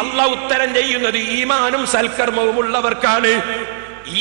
അല്ല ഉത്തരം ചെയ്യുന്നത് ഈമാനും സൽക്കർമ്മവും ഉള്ളവർക്കാണ്.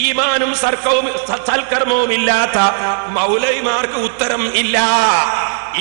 ഈമാനും സർക്കവും സൽക്കർമ്മവും ഇല്ലാത്ത മൗലൈമാർക്ക് ഉത്തരം ഇല്ല.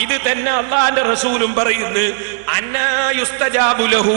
ഇത് തന്നെ അള്ളാന്റെ റസൂലും പറയുന്നു അന്നായുസ്തജാബുലഹൂ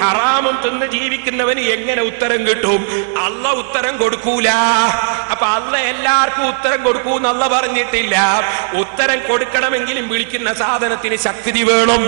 ഹറാമും തിന്ന് ജീവിക്കുന്നവന് എങ്ങനെ ഉത്തരം കിട്ടും? അല്ല ഉത്തരം കൊടുക്കൂല. അപ്പൊ അല്ല എല്ലാവർക്കും ഉത്തരം കൊടുക്കൂന്ന് എന്നല്ല പറഞ്ഞിട്ടില്ല. ഉത്തരം കൊടുക്കണമെങ്കിലും വിളിക്കുന്ന സാധനത്തിന് ശക്തി വേണം.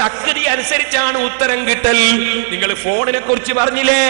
ശക്തി അനുസരിച്ചാണ് ഉത്തരം കിട്ടൽ. നിങ്ങൾ ഫോണിനെ കുറിച്ച് പറഞ്ഞില്ലേ?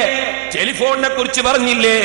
ടെലിഫോണിനെ കുറിച്ച് പറഞ്ഞില്ലേ?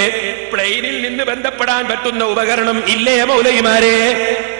പ്ലെയിനിൽ നിന്ന് ബന്ധപ്പെടാൻ പറ്റുന്ന ഉപകരണം ഇല്ലേ മൗലൈമാരെ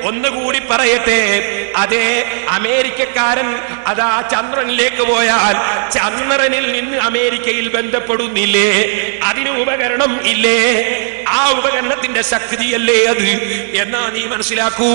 ഒന്നുകൂടി പറയട്ടെ. അതേ അമേരിക്കക്കാരൻ അതാ ചന്ദ്രനിലേക്ക് പോയാൽ ചന്ദ്രനിൽ നിന്ന് അമേരിക്കയിൽ ബന്ധപ്പെടുന്നില്ലേ? അതിന് ഉപകരണം ഇല്ലേ? ആ ഉപകരണത്തിന്റെ ശക്തിയല്ലേ അത്? എന്നാ നീ മനസ്സിലാക്കൂ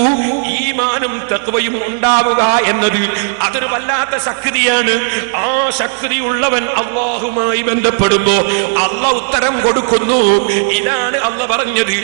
ഈമാനും തത്വയും ഉണ്ടാവുക എന്നത് അതൊരു വല്ലാത്ത ശക്തിയാണ്. ആ ശക്തി ഉള്ളവൻ അള്ളാഹുമായി ബന്ധപ്പെടുമ്പോ അള്ള ഉത്തരം കൊടുക്കുന്നു. ഇതാണ് അള്ള പറഞ്ഞത്.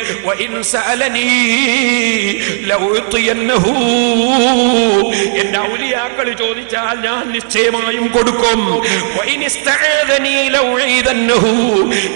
ലൗ. എന്റെ ഔലിയാക്കൾ ചോദിച്ചാൽ ഞാൻ നിശ്ചയമായും കൊടുക്കും.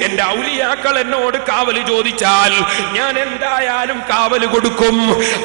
എന്റെ ഔലിയാക്കൾ എന്നോട് കാവൽ ചോദിച്ചാൽ ഞാൻ എന്തായാലും കാവൽ കൊടുക്കും.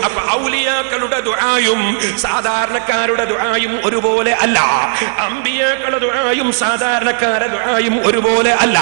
അപ്പൊ ഔലിയാക്കളുടെ ദുആയും സാധാരണക്കാരുടെ ദുആയും ഒരുപോലെ അല്ല. അമ്പിയാക്കളുടെ ദുആയും സാധാരണക്കാരുടെ ദുആയും ഒരുപോലെ അല്ല.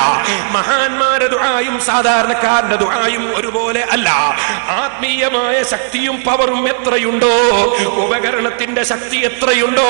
മഹാന്മാരുടെ ദുആയും സാധാരണക്കാരുടെ ദുആയും ഒരുപോലെ അല്ല. ആത്മീയമായ ശക്തിയും പവറും എത്രയുണ്ടോ? ഉപകരണത്തിന്റെ ശക്തി എത്രയുണ്ടോ?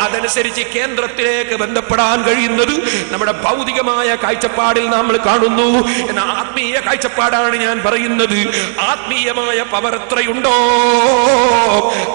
അതനുസരിച്ച് കേന്ദ്രത്തിലേക്ക് ബന്ധപ്പെടാൻ കഴിയുന്നത് നമ്മുടെ ഭൗതികമായ കാഴ്ചപ്പാടിൽ നമ്മൾ കാണുന്നു. എന്ന ആത്മീയ കാഴ്ചപ്പാടാണ് ഞാൻ പറയുന്നത്. ആത്മീയമായ പവർ എത്രയുണ്ടോ?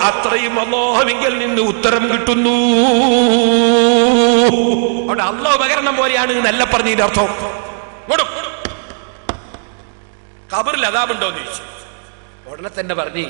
അത്രയും അള്ളാഹുവിങ്കിൽ നിന്ന് ഉത്തരം കിട്ടുന്നു. അവിടെ അല്ല ഉപകരണം പോലെയാണ് നല്ല പറഞ്ഞതിന്റെ അർത്ഥം. കബറിൽ അതാപുണ്ടോ എന്ന് ചോദിച്ചു. ഉടനെ തന്നെ പറഞ്ഞ്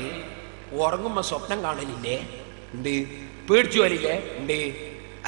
ഉറങ്ങുമ്പോ സ്വപ്നം കാണലില്ലേ? ഉണ്ട്. പേടിച്ചു വരില്ലേ ഉണ്ട്.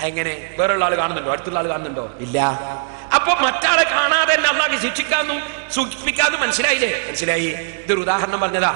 എങ്ങനെ വേറെയുള്ള ആൾ കാണുന്നുണ്ടോ? അടുത്തുള്ള ആൾ കാണുന്നുണ്ടോ? ഇല്ല. അപ്പൊ മറ്റാളെ കാണാതെ തന്നെ അള്ളാഹ് ശിക്ഷിക്കാന്നും സൂചിപ്പിക്കാന്നും മനസ്സിലായില്ലേ? മനസ്സിലായി. ഇതൊരു ഉദാഹരണം പറഞ്ഞതാ.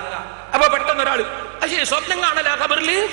അപ്പൊ പെട്ടെന്ന് ഒരാൾ പക്ഷേ സ്വപ്നം കാണല ഖബറിൽ?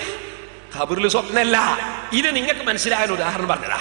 ഖബറിൽ സ്വപ്നമല്ല ഇത് നിങ്ങൾക്ക് മനസ്സിലാകാൻ ഉദാഹരണം പറഞ്ഞതാ.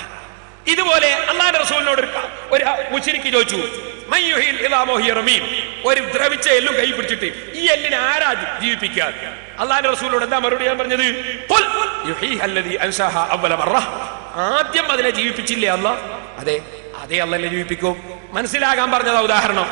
ഇതുപോലെ അള്ളാഹ് റസൂലിനോട് ഒരു ക- മുച്ചിരിക്ക് ചോദിച്ചു. ഒരു ദ്രവിച്ച എല്ലും കൈ പിടിച്ചിട്ട് ഈ എല്ലിനെ ആരാ ജീവിപ്പിക്കുക? അള്ളാന്റെ റസൂലോട് എന്താ മറുപടി ഞാൻ പറഞ്ഞത്. ആദ്യം അതിനെ ജീവിപ്പിച്ചില്ലേ അല്ല അതെ അതേ അല്ലല്ലേ ജീവിപ്പിക്കൂ. മനസ്സിലാകാൻ പറഞ്ഞതാ ഉദാഹരണം.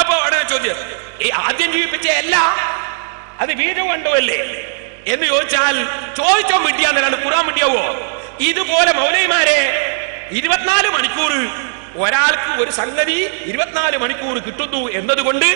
അപ്പൊ ഉടനെ ചോദ്യം ഈ ആദ്യം ജീവിപ്പിച്ച അല്ല അത് വീട് കണ്ടുവല്ലേ എന്ന് ചോദിച്ചാൽ ചോദിച്ചോ മിണ്ടിയാന്നല്ലാണ്ട് കുറാൻ മിണ്ടിയാവോ? ഇതുപോലെ മൗലൈമാരെ ഇരുപത്തിനാല് മണിക്കൂർ ഒരാൾക്ക് ഒരു സംഗതി ഇരുപത്തിനാല് മണിക്കൂർ കിട്ടുന്നു എന്നതുകൊണ്ട്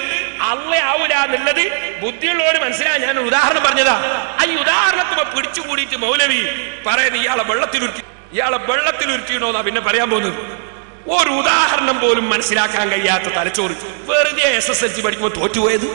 അള്ള ആവൂല എന്നുള്ളത് ബുദ്ധിയുള്ളവര് മനസ്സിലായി ഞാൻ ഉദാഹരണം പറഞ്ഞതാ. ആ ഈ ഉദാഹരണത്തിന് പിടിച്ചു കൂടിയിട്ട് മൗലവി പറയുന്നത് ഇയാളെ വെള്ളത്തിലുരുത്തി ഇയാളെ വെള്ളത്തിലുരുത്തിയിടോന്നാ പിന്നെ പറയാൻ പോകുന്നത്. ഒരു ഉദാഹരണം പോലും മനസ്സിലാക്കാൻ കഴിയാത്ത തലച്ചോറ്. വെറുതെ എസ് എസ് എൽ സി പഠിക്കുമ്പോൾ തോറ്റുപോയത്?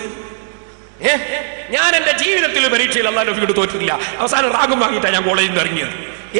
ഞാൻ എന്റെ ജീവിതത്തിൽ പരീക്ഷയിൽ അല്ലാൻ നബിയോട് തോറ്റിട്ടില്ല. അവസാനം റാഗും വാങ്ങിയിട്ടാണ് ഞാൻ കോളേജിൽ നിന്ന് ഇറങ്ങിയത്.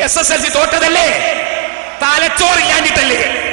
എസ് എസ് എൽ സി തോറ്റതല്ലേ? തലച്ചോറില്ലാഞ്ഞിട്ടല്ലേ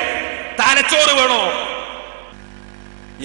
തലച്ചോറ് വേണോ?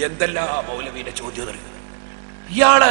എന്തെല്ലാം മൗലവിയുടെ ചോദ്യം അറിയുന്നത്? ഇയാൾ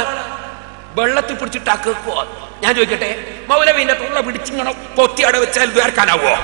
വെള്ളത്തിൽ പിടിച്ചിട്ടാക്കോ ഞാൻ ചോദിക്കട്ടെ മൗലവിന്റെ തുള്ള പിടിച്ചിങ്ങനെ അട വെച്ചാൽ വേർക്കാനാവോ?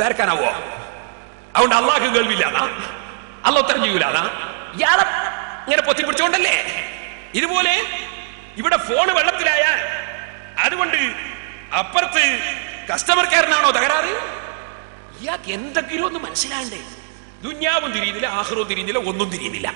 വേർക്കാനാവോ? അതുകൊണ്ട് അള്ളാഹ് കേൾവില്ലാതാ അല്ല ഉത്തരം ചെയ്യൂലാതാ ഇയാളെ ഇങ്ങനെ പൊത്തി പിടിച്ചോണ്ടല്ലേ? ഇതുപോലെ ഇവിടെ ഫോണ് വെള്ളത്തിലായാൽ അതുകൊണ്ട് അപ്പുറത്ത് കസ്റ്റമർ കെയറിനാണോ തകരാറ്? ഇയാൾക്ക് എന്തെങ്കിലും ഒന്ന് മനസ്സിലാണ്ടേ ദുന്യാവും തിരിയുന്നില്ല ആഹ്റവും തിരിയുന്നില്ല ഒന്നും തിരിയുന്നില്ല.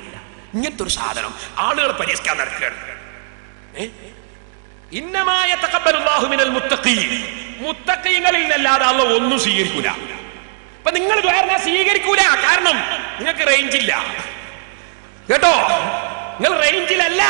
ഇങ്ങനത്തെ ഒരു സാധനം ആളുകൾ പരിഹസിക്കാൻ നടക്കുകയാണ്? ഇന്നമായ തഖബ്ബലുല്ലാഹു മിനൽ മുത്തക്കീങ്ങളിൽ നിന്നല്ലാതെ അള്ള ഒന്നും സ്വീകരിക്കൂല. അപ്പൊ നിങ്ങൾ വേറെ സ്വീകരിക്കൂല. കാരണം നിങ്ങൾക്ക് റേഞ്ച് ഇല്ല. കേട്ടോ? നിങ്ങൾ റേഞ്ചിലല്ല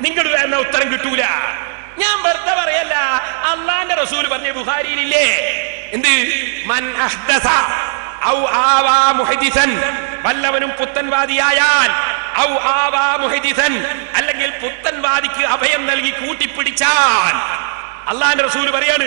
നിങ്ങൾ വേറെ ഉത്തരം കിട്ടൂല. ഞാൻ വെറുതെ പറയല്ല. അള്ളാന്റെ റസൂൽ പറഞ്ഞ ബുഹാരിയിലില്ലേ എന്ത്? മൻ അഹ്ദസ ഔ ആവാ മുഹദിസൻ. വല്ലവനും പുത്തൻവാദിയായാൽ ഔ ആവാ മുഹദിസൻ. അല്ലെങ്കിൽ പുത്തൻവാദിക്ക് അഭയം നൽകി കൂട്ടിപ്പിടിച്ചാൽ അള്ളാന്റെ റസൂൽ പറയാണ്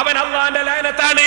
അവൻ അള്ളാന്റെ ലഅനത്താണ്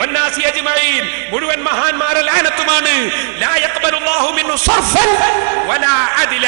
വന്നാസി അജ്മഈൻ മുഴുവൻ മഹാന്മാരുടെ ലഅനത്തുമാണ് ലാ യഖ്ബലുല്ലാഹു മിൻഹു സർഫൻ വലാ അദ്ല.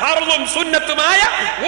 ഫർളും സുന്നത്തുമായ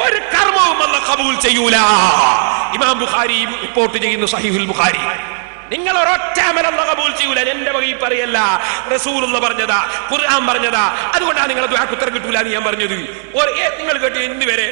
ഒരു കർമ്മവും അല്ലാഹ് കബൂൽ ചെയ്യൂല. ഇമാം ബുഖാരി റിപ്പോർട്ട് ചെയ്യുന്നു സഹീഹുൽ ബുഖാരി. നിങ്ങൾ ഒരൊറ്റ അമലല്ല കബൂൽ ചെയ്യൂല. എന്റെ വകയിൽ പറയല്ല. റസൂലുള്ള പറഞ്ഞതാ. ഖുർആൻ പറഞ്ഞതാ. അതുകൊണ്ടാണ് നിങ്ങൾ ഉത്തരം കിട്ടൂല എന്ന് ഞാൻ പറഞ്ഞത്. നിങ്ങൾ കേട്ടു ഇന്ന് വരെ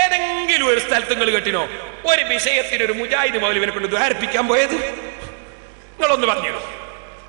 ഏതെങ്കിലും ഒരു സ്ഥലത്ത് നിങ്ങൾ കേട്ടിനോ? ഒരു വിഷയത്തിന് ഒരു മുജാഹിദ് മൗലവിനെ കൊണ്ട് ദ്വാരിപ്പിക്കാൻ പോയത്? നിങ്ങളൊന്ന് പറഞ്ഞു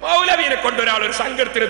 മൗലവിനെ കൊണ്ട് ഒരാൾ ഒരു സംഘത്തിന്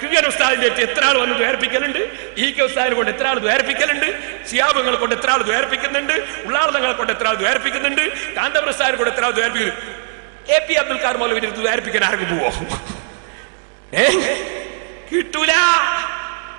കിഴൻ ഉസ്താദിന്റെ എത്ര ആൾ വന്ന് ദ്വേർപ്പിക്കലുണ്ട് ഈ കെ ഉസ്താദിനെ കൊണ്ട് എത്ര ആൾ ദ്വേർപ്പിക്കലുണ്ട് സിയാബുങ്ങളെ കൊണ്ട് എത്ര ആൾ ദ്വേർപ്പിക്കുന്നുണ്ട് ഉള്ളാളങ്ങളെ കൊണ്ട് എത്ര ആൾ ദ്വേർപ്പിക്കുന്നുണ്ട് കാന്തപുര ഉസ്താദിനെ കൊണ്ട് എത്ര ആൾ ദ്വേർപ്പിക്കുന്നു എ പി അബ്ദുൽ കാർ മൗലവിന്റെ അടുത്ത് ദ്വേർപ്പിക്കാൻ ആർക്കും പോവോ? ഏ? കിട്ടൂല.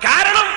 കാരണം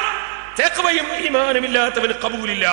തെക്കവയും ഇമാനമില്ലാത്തവന് കബൂലില്ല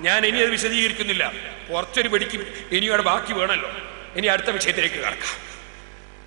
ഞാൻ ഇനി അത് വിശദീകരിക്കുന്നില്ല. കുറച്ചൊരു വെടിക്ക് ഇനിയോടെ ബാക്കി വേണമല്ലോ ഇനി അടുത്ത വിഷയത്തിലേക്ക് കടക്കാം.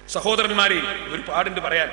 സഹോദരന്മാരെ ഒരു പാടുണ്ട് പറയാൻ.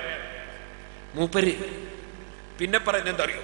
മൂപ്പര് പിന്നെ പറയുന്നത് എന്താ അറിയോ?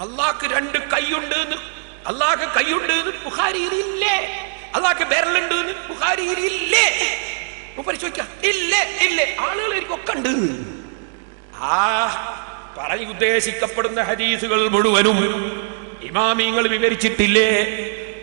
അള്ളാഹ്ക്ക് രണ്ട് കൈയുണ്ട് എന്ന് അള്ളാഹ്ക്ക് കൈയുണ്ട് എന്ന് ബുഖാരിയിൽ ഇല്ലേ? അള്ളാഹ്ക്ക് ബെരലുണ്ട് എന്ന് ബുഖാരിയിൽ ഇല്ലേ? മൂപ്പര് ചോദിക്കാം ഇല്ലേ ഇല്ലേ. ആളുകൾ കണ്ട് ആ പറഞ്ഞ് ഉദ്ദേശിക്കപ്പെടുന്ന ഹദീസുകൾ മുഴുവനും ഇമാമിങ്ങൾ വിവരിച്ചിട്ടില്ലേ?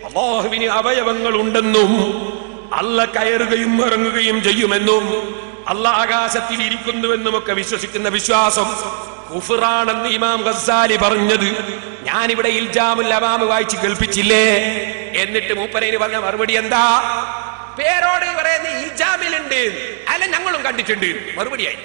അള്ളാഹുവിന് അവയവങ്ങൾ ഉണ്ടെന്നും അല്ല കയറുകയും ഇറങ്ങുകയും ചെയ്യുമെന്നും അല്ല ആകാശത്തിൽ ഇരിക്കുന്നുവെന്നും ഒക്കെ വിശ്വസിക്കുന്ന വിശ്വാസം കുഫറാണെന്ന് ഇമാം ഗസാലി പറഞ്ഞത്. ഞാനിവിടെ ഇൽജാമുൽ അവാമ് വായിച്ച് കേൾപ്പിച്ചില്ലേ? എന്നിട്ട് മൂപ്പരേന് പറഞ്ഞ മറുപടി എന്താ? പേരോട് പറയുന്ന ഉണ്ട് അല്ല ഞങ്ങളും കണ്ടിട്ടുണ്ട് മറുപടിയായി.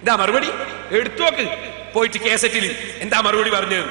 എന്താ മറുപടി? എടുത്തു നോക്ക്. പോയിട്ട് കേസറ്റിൽ എന്താ മറുപടി പറഞ്ഞത്?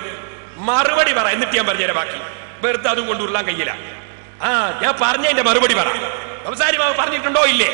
മറുപടി പറ. എന്നിട്ട് ഞാൻ പറഞ്ഞുതരാം ബാക്കി. വെറുതെ അതും കൊണ്ട് ഉരുളാൻ കഴിയില്ല. ആ ഞാൻ പറഞ്ഞതിന്റെ മറുപടി പറ. മാവ് പറഞ്ഞിട്ടുണ്ടോ? ഇല്ലേ.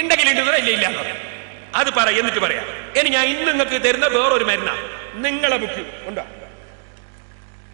ഉണ്ടെങ്കിൽ ഉണ്ടോ ഇല്ല ഇല്ല. അത് പറ എന്നിട്ട് പറയാ. ഇനി ഞാൻ ഇന്ന് നിങ്ങൾക്ക് തരുന്ന വേറൊരു മരുന്നാ. നിങ്ങളെ ബുക്ക് ഉണ്ടോ?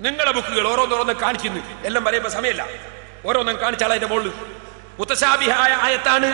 നിങ്ങളെ ബുക്കുകൾ ഓരോന്നോരോന്ന് കാണിക്കുന്നു എല്ലാം പറയുമ്പോ സമയമല്ല. ഓരോന്നും കാണിച്ചാൽ അതിന്റെ മുകളിൽ. മുത്തശാബിഹായ ആയത്താണ്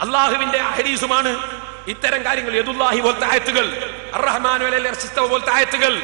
അള്ളാഹുവിന്റെ അഹരീസുമാണ് ഇത്തരം കാര്യങ്ങൾ യദുല്ലാഹി പോലത്തെ ആയത്തുകൾ പോലത്തെ ആയത്തുകൾ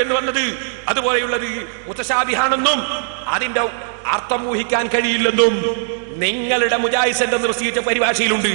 എന്ന് വന്നത് അതുപോലെയുള്ളത് മുത്തശാബിഹാണെന്നും അതിന്റെ അർത്ഥം ഊഹിക്കാൻ കഴിയില്ലെന്നും നിങ്ങളുടെ മുജാഹിസ് സെന്റർ നിർത്തിയിച്ച പരിഭാഷയിലുണ്ട്.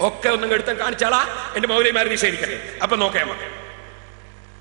ഒക്കെ ഒന്നും എടുത്ത് കാണിച്ചാളാ. എന്റെ മൗലൈമാരെ നിഷേധിക്കട്ടെ. അപ്പൊ നോക്കാം.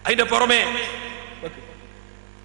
അതിന്റെ പുറമെ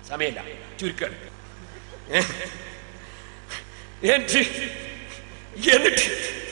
സമയല്ല ചുരുക്കാണ് എന്നിട്ട് എന്നിട്ട്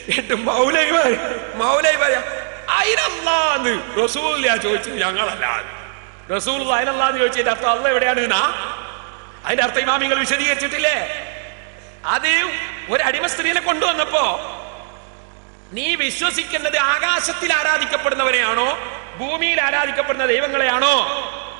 എന്നിട്ട് മൗലൈ പറയാ അയിനല്ലാന്ന് റസൂല്ല ചോദിച്ചത് ഞങ്ങളല്ല റസൂൽ അയിനല്ലാന്ന് ചോദിച്ചതിന്റെ അർത്ഥം അല്ല എവിടെയാണ് എന്നാ? അതിന്റെ അർത്ഥം ഇമാമിങ്ങൾ വിശദീകരിച്ചിട്ടില്ലേ? അത് ഒരു അടിമ സ്ത്രീനെ കൊണ്ടുവന്നപ്പോ നീ വിശ്വസിക്കുന്നത് ആകാശത്തിൽ ആരാധിക്കപ്പെടുന്നവരെയാണോ ഭൂമിയിൽ ആരാധിക്കപ്പെടുന്ന ദൈവങ്ങളെയാണോ?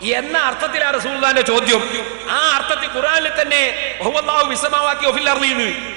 എന്ന അർത്ഥത്തിലാണ് റസൂലിന്റെ ചോദ്യം. ആ അർത്ഥത്തിൽ ഖുറാനിൽ തന്നെ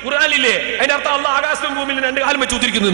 ഖുറാനില്ലേ അതിന്റെ അർത്ഥം അള്ളാഹ് ആകാശവും ഭൂമിയിൽ രണ്ട് കാലം വെച്ച് ഉത്തിരിക്കുന്നു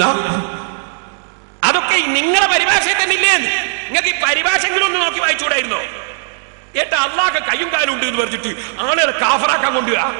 അതൊക്കെ നിങ്ങളുടെ നിങ്ങളെ പരിഭാഷയിൽ തന്നെ ഇല്ലേ നിങ്ങൾക്ക് ഈ പരിഭാഷെങ്കിലും ഒന്ന് നോക്കി വായിച്ചുകൂടായിരുന്നോ? ഏട്ടാ അള്ളാഹ് കയ്യും കാലും ഉണ്ട് എന്ന് പറഞ്ഞിട്ട് ആളുകളെ കാഫറാക്കാൻ കൊണ്ടുവരാ?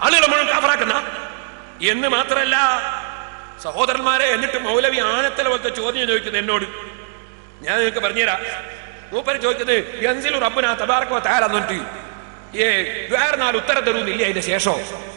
ആളുകളെ മുഴുവൻ കാഫറാക്കുന്ന? എന്ന് മാത്രല്ല സഹോദരന്മാരെ എന്നിട്ട് മൗലവി ആനത്തല പോലത്തെ ചോദ്യം ചോദിക്കുന്നത് എന്നോട്. ഞാൻ നിങ്ങൾക്ക് പറഞ്ഞുതരാം. മൂപ്പര് ചോദിക്കുന്നത് യൻസിലു റബ്ബുന തബാറക്കോ താരാന്നിട്ട് ഏ വേറെ നാല് ഉത്തരം തരുന്നില്ല അതിന്റെ ശേഷം.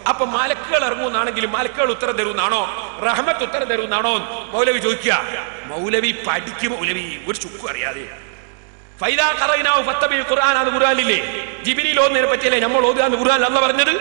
അപ്പൊ മലക്കുകൾ ഇറങ്ങുന്നാണെങ്കിലും മലക്കുകൾ ഉത്തരം തരുന്നാണോ? റഹ്മത്ത് ഉത്തരം തരുന്നാണോ മൗലവി ചോദിക്കുക. മൗലവി പഠിക്കും മൗലവി ഒരു ചുക്കും അറിയാതെ. ഫൈദാ ഖറൈനാഹു ഫത്തബിൽ ഖുർആൻ അത് ഖുർആനിലില്ലേ ജിബിരിൽ ഓതുന്നതിനെ പറ്റിയല്ലേ നമ്മൾ ഓതുകാന്ന് ഖുർആൻ അല്ല പറഞ്ഞത്?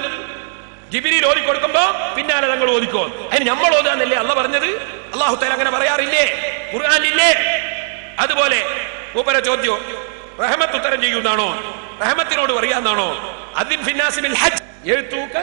ജിബിരിൽ ഓതി കൊടുക്കുമ്പോ പിന്നാലെ ഞങ്ങൾ ഓതിക്കോ. അതിന് നമ്മൾ ഓതാന്നല്ലേ അല്ല പറഞ്ഞത്? അള്ളാഹു തല അങ്ങനെ പറയാറില്ലേ? ഖുർആാനില്ലേ? അതുപോലെ മൂപ്പര ചോദ്യം റഹമത്ത് ഉത്തരം ചെയ്യുന്നതാണോ റഹമത്തിനോട് പറയാന്നാണോ? അതിൻ ഫിന്നാസിമിൽ ഹജ്ജ്. എഴുത്തൂക്ക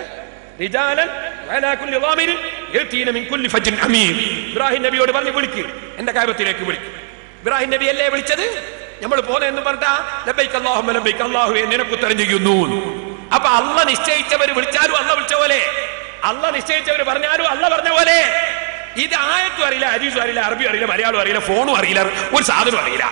ഇബ്രാഹിം നബിയോട് പറഞ്ഞു വിളിക്ക് എന്റെ കാര്യത്തിലേക്ക് വിളിക്ക്. ഇബ്രാഹിം നബി അല്ലേ വിളിച്ചത്? നമ്മൾ പോന്നെന്ന് പറഞ്ഞാ ലബൈക്ക് അല്ലാഹുമ്മ ലബൈക്ക് അല്ലാഹുവേ നിനക്ക് ഉത്തരം ചെയ്യുന്നു. അപ്പൊ അല്ല നിശ്ചയിച്ചവർ വിളിച്ചാലും അല്ല വിളിച്ച പോലെ. അല്ല നിശ്ചയിച്ചവർ പറഞ്ഞാലും അല്ല പറഞ്ഞ പോലെ. ഇത് ആയത്തും അറിയില്ല അരീസും അറിയില്ല അറബിയും അറിയില്ല മലയാളം അറിയില്ല ഫോണും അറിയില്ല ഒരു സാധനം അറിയില്ല.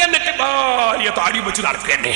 എന്നിട്ട് ഭാര്യ താടി വെച്ച് നടക്കുക തന്നെ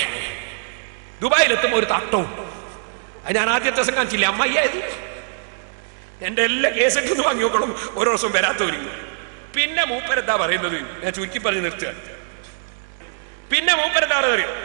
ദുബായിലെത്തുമ്പോ ഒരു തട്ടവും. അത് ഞാൻ ആദ്യത്തെ ദിവസം കാണിച്ചില്ല? അമ്മയ്യായത് എന്റെ എല്ലാ കേസൊക്കെ ഒന്ന് വാങ്ങി നോക്കണം ഓരോ ദിവസം വരാത്തവര്. പിന്നെ മൂപ്പരെന്താ പറയുന്നത്? ഞാൻ ചുരുക്കി പറഞ്ഞ് നിർത്തുക. പിന്നെ മൂപ്പരെന്താ പറയുന്നത്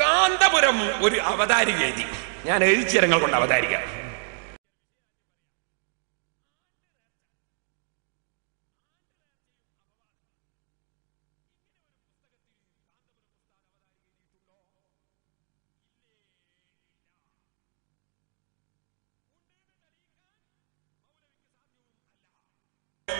കാന്തപുരം ഒരു അവതാരിക എഴുതി. ഞാൻ എഴുതിച്ചിരങ്ങൾ കൊണ്ട് അവതാരിക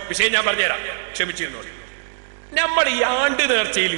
വിഷയം ഞാൻ പറഞ്ഞുതരാം. ക്ഷമിച്ചിരുന്നു? നമ്മൾ ഈ ആണ്ട് നേർച്ചയിൽ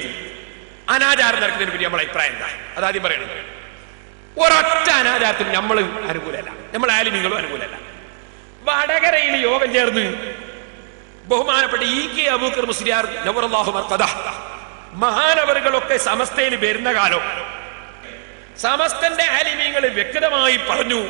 അനാചാരം നടക്കുന്നതിനെ പറ്റി നമ്മളെ അഭിപ്രായം എന്താ? അതാദ്യം പറയണത് ഒരൊറ്റ അനാചാരത്തിന് നമ്മൾ അനുകൂലമല്ല. നമ്മൾ ആലിമികളും അനുകൂലമല്ല. വടകരയിൽ യോഗം ചേർന്ന് ബഹുമാനപ്പെട്ട ഇ കെ അബൂക്കർ മുസ്ലിയാർ മഹാനവറുകളൊക്കെ സമസ്തയിൽ വരുന്ന കാലം സമസ്തന്റെ ആലിമീങ്ങൾ വ്യക്തമായി പറഞ്ഞു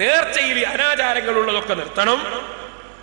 നേർച്ചയിൽ അനാചാരങ്ങളുള്ളതൊക്കെ നിർത്തണം.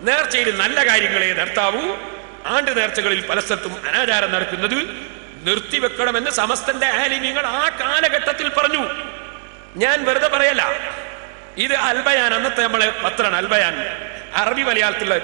നേർച്ചയിൽ നല്ല കാര്യങ്ങളെ നിർത്താവൂ. ആണ്ട് നേർച്ചകളിൽ പല സ്ഥലത്തും അനാചാരം നടക്കുന്നത് നിർത്തിവെക്കണമെന്ന് സമസ്തന്റെ ആലിമ്യങ്ങൾ ആ കാലഘട്ടത്തിൽ പറഞ്ഞു. ഞാൻ വെറുതെ പറയല്ല. ഇത് അൽബയാൻ അന്നത്തെ നമ്മളെ പത്രമാണ് അൽബയാൻ. അറബി മലയാളത്തിലുള്ള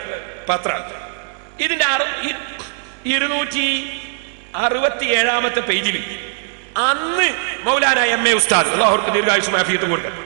പത്രമാണ് ഇതിന്റെ അറു ഇരുന്നൂറ്റി അറുപത്തി ഏഴാമത്തെ പേജിൽ അന്ന് മൗലാന എം എ ഉസ്താദ് അള്ളാഹുർക്ക് ദീർഘായുസ് മാഫിയത്തും കൊടുക്കണം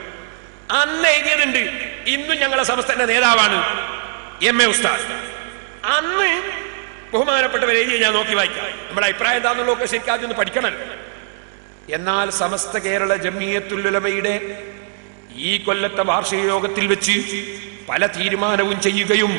അന്ന് എഴുതിയതുണ്ട് ഇന്നും ഞങ്ങളുടെ സമസ്തന്റെ നേതാവാണ്. എം എ ഉസ്താദ്. അന്ന് ബഹുമാനപ്പെട്ടവർ എഴുതിയ ഞാൻ നോക്കി വായിക്കാം. നമ്മുടെ അഭിപ്രായം എന്താണെന്നുള്ളതൊക്കെ ശരിക്കും ആദ്യം ഒന്ന് പഠിക്കണം. എന്നാൽ സമസ്ത കേരള ജമിയത്തുലുലമയുടെ ഈ കൊല്ലത്തെ വാർഷിക യോഗത്തിൽ വെച്ച് പല തീരുമാനവും ചെയ്യുകയും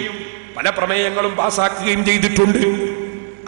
പല പ്രമേയങ്ങളും പാസാക്കുകയും ചെയ്തിട്ടുണ്ട്.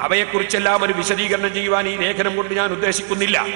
അവയെക്കുറിച്ചെല്ലാം ഒരു വിശദീകരണം ചെയ്യുവാൻ ഈ ലേഖനം കൊണ്ട് ഞാൻ ഉദ്ദേശിക്കുന്നില്ല.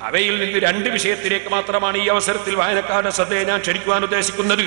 അവയിൽ നിന്ന് രണ്ട് വിഷയത്തിലേക്ക് മാത്രമാണ് ഈ അവസരത്തിൽ വായനക്കാരുടെ ശ്രദ്ധയെ ഞാൻ ക്ഷണിക്കുവാൻ ഉദ്ദേശിക്കുന്നത്.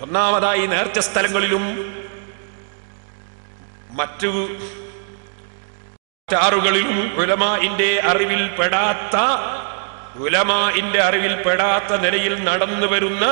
ഒന്നാമതായി നേർച്ച സ്ഥലങ്ങളിലും മറ്റു ചാറുകളിലും ഉലമാന്റെ അറിവിൽ പെടാത്ത ഉലമാന്റെ അറിവിൽ പെടാത്ത നിലയിൽ നടന്നു വരുന്ന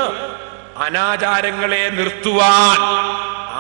അനാചാരങ്ങളെ നിർത്തുവാൻ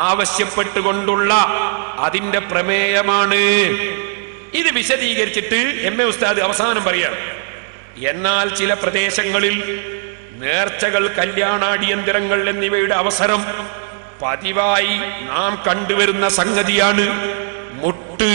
ആവശ്യപ്പെട്ടുകൊണ്ടുള്ള അതിന്റെ പ്രമേയമാണ്. ഇത് വിശദീകരിച്ചിട്ട് എം എ ഉസ്താദ് അവസാനം പറയാണ്. എന്നാൽ ചില പ്രദേശങ്ങളിൽ നേർച്ചകൾ കല്യാണാടിയന്തരങ്ങൾ എന്നിവയുടെ അവസരം പതിവായി നാം കണ്ടുവരുന്ന സംഗതിയാണ് മുട്ട്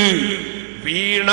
വീണ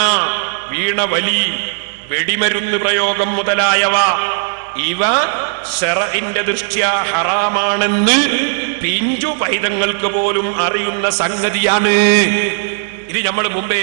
വീണവലി വെടിമരുന്ന് പ്രയോഗം മുതലായവ. ഇവ ഷെറിന്റെ ദൃഷ്ട്യ ഹറാമാണെന്ന് പിഞ്ചു പൈതങ്ങൾക്ക് പോലും അറിയുന്ന സംഗതിയാണ്. ഇത് നമ്മൾ മുമ്പേ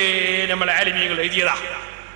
നമ്മൾ ആലിമീകൾ എഴുതിയതാ.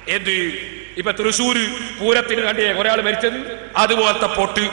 ഏത്? ഇപ്പൊ തൃശ്ശൂര് പൂരത്തിന് കണ്ടേ ഒരാൾ മരിച്ചത്? അതുപോലത്തെ പൊട്ട്.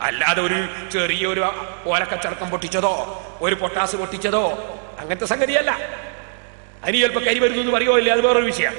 അല്ലാതെ ഒരു ചെറിയൊരു ഓലക്കച്ചടക്കം പൊട്ടിച്ചതോ ഒരു പൊട്ടാസ് പൊട്ടിച്ചതോ അങ്ങനത്തെ സംഗതിയല്ല. അതിന് ചിലപ്പോ കരി വരുന്നു പറയുമോ ഇല്ല? അത് വേറൊരു വിഷയം.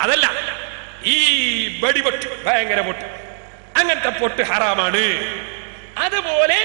അതല്ല ഈ വെടിപൊട്ട് ഭയങ്കര പൊട്ട്. അങ്ങനത്തെ പൊട്ട് ഹറാമാണ്. അതുപോലെ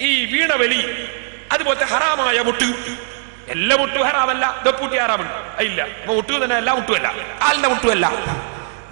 ഈ വീണവലി അതുപോലത്തെ ഹറാമായ മുട്ട് എല്ലാ ഒട്ടു ഹറാമല്ല. ദപ്പൂട്ടി ഹറാമുണ്ട്. ഇല്ല. അപ്പൊ മുട്ടു തന്നെ എല്ലാ മുട്ടുമല്ല കാലിന്റെ മുട്ടുമല്ല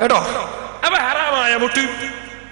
കേട്ടോ? അപ്പൊ ഹറാമായ മുട്ടു.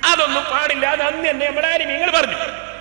അതൊന്നും പാടില്ല. അത് അന്ന് തന്നെ നമ്മുടെ നിങ്ങൾ പറഞ്ഞു.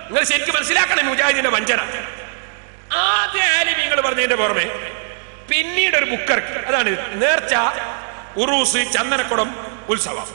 നിങ്ങൾ ശരിക്കും മനസ്സിലാക്കണം മുജാഹിദിന്റെ വഞ്ചന. ആദ്യ ആലിമീങ്ങൾ പറഞ്ഞതിന്റെ പുറമെ പിന്നീട് ഒരു ബുക്കർ അതാണ് നേർച്ച ഉറൂസ് ചന്ദനക്കുടം ഉത്സവം.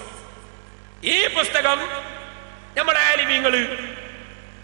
ഈ പുസ്തകം നമ്മുടെ ആലിമീങ്ങൾ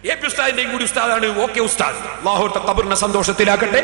എ ഉസ്താദിന്റെയും കൂടി ഉസ്താദാണ് ഓക്കെ ഉസ്താദ്. അള്ളാഹുത്തെ കബറിനെ സന്തോഷത്തിലാക്കട്ടെ.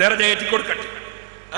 ദർജയേറ്റി കൊടുക്കട്ടെ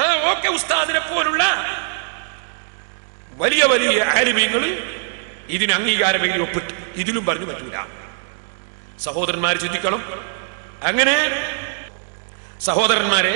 ആ ഓക്കെ ഉസ്താദിനെ പോലുള്ള വലിയ വലിയ ആലിമീങ്ങൾ ഇതിന് അംഗീകാരം എഴുതി ഒപ്പിട്ട് ഇതിലും പറഞ്ഞു പറ്റൂല. സഹോദരന്മാർ ചിന്തിക്കണം. അങ്ങനെ സഹോദരന്മാരെ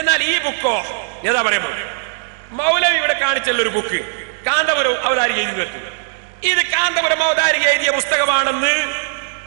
എന്നാൽ ഈ ബുക്കോ ഏതാ പറയുമ്പോൾ മൗലവി ഇവിടെ കാണിച്ചല്ലോ ഒരു ബുക്ക് കാന്തപുരം അവതാരി എഴുതി ഇത് കാന്തപുരം അവതാരി എഴുതിയ പുസ്തകമാണെന്ന്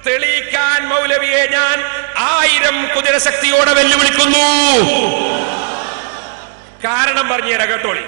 തെളിയിക്കാൻ മൗലവിയെ ഞാൻ ആയിരം കുതിരശക്തിയോടെ വെല്ലുവിളിക്കുന്നു. കാരണം പറഞ്ഞുതരാം കേട്ടോളി.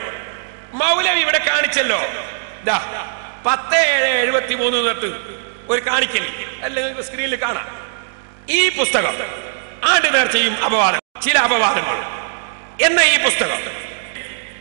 മൗലവി ഇവിടെ കാണിച്ചല്ലോ. ഇതാ പത്ത് ഏഴ് എഴുപത്തി മൂന്ന് തൊട്ട് ഒരു കാണിക്കൽ. അല്ലെങ്കിൽ സ്ക്രീനിൽ കാണാം. ഈ പുസ്തകം ആണ്ട് നേർച്ചയും അപവാദം ചില അപവാദങ്ങൾ. എന്ന ഈ പുസ്തകം?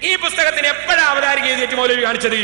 ഈ പുസ്തകത്തിന് എപ്പോഴാ അവതാരിക എഴുതിയിട്ട് മൗലവി കാണിച്ചത്?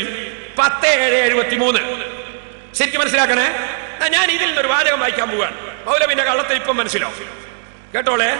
പത്ത് ഏഴ് എഴുപത്തി മൂന്ന് ശരിക്കും മനസ്സിലാക്കണേ? ഞാൻ ഇതിൽ നിന്നൊരു വാചകം വായിക്കാൻ പോവാണ്. മൗലവിന്റെ കള്ളത്തെ ഇപ്പം മനസ്സിലാവും. കേട്ടോളെ?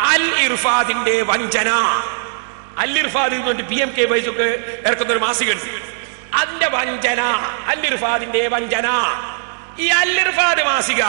അൽ ഇർഫാദിന്റെ വഞ്ചന Al Irfad P M K വൈസൊക്കെ ഇറക്കുന്ന ഒരു മാസിക അതിന്റെ വഞ്ചന അൽ ഇർഫാദിന്റെ വഞ്ചന. ഈ അൽ ഇർഫാദ് മാസിക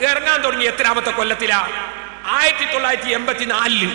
ഇറങ്ങാൻ തുടങ്ങി എത്രാമത്തെ കൊല്ലത്തിലാ? ആയിരത്തി തൊള്ളായിരത്തി എൺപത്തിനാലിൽ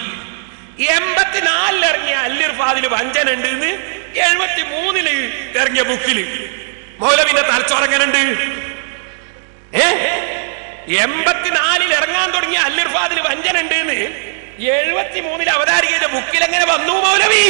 എൺപത്തിനാലിൽ ഇറങ്ങിയ അൽ ഇർഫാദിന് വഞ്ചന ഉണ്ട് എഴുപത്തി മൂന്നിൽ ഇറങ്ങിയ ബുക്കിൽ. മൗലവിന്റെ തലച്ചോറങ്ങനുണ്ട്? എൺപത്തിനാലിൽ ഇറങ്ങാൻ തുടങ്ങിയ അല്ലിർഫാദിൽ വഞ്ചന ഉണ്ട് എന്ന് എഴുപത്തി മൂന്നിൽ അവതാരികയുടെ ബുക്കിൽ എങ്ങനെ വന്നു മൗലവി?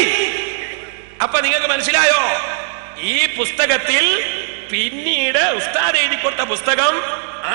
അപ്പൊ നിങ്ങൾക്ക് മനസ്സിലായോ? ഈ പുസ്തകത്തിൽ പിന്നീട് ഉസ്താദ് എഴുതി കൊടുത്ത പുസ്തകം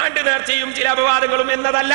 ആണ്ട് നേർച്ചയും ചില അപവാദങ്ങളും എന്നതല്ല.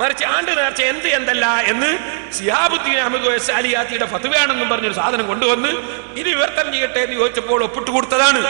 മറിച്ച് ആണ്ട് നേർച്ച എന്ത് എന്തല്ല എന്ന് സിയാബുദ്ദീൻ അഹമ്മദ് വയസ്സാലിയാത്തിയുടെ ഫതുവയാണെന്നും പറഞ്ഞൊരു സാധനം കൊണ്ടുവന്ന് ഇത് വിവർത്തനം ചെയ്യട്ടെ എന്ന് ചോദിച്ചപ്പോൾ ഒപ്പിട്ട് കൊടുത്തതാണ്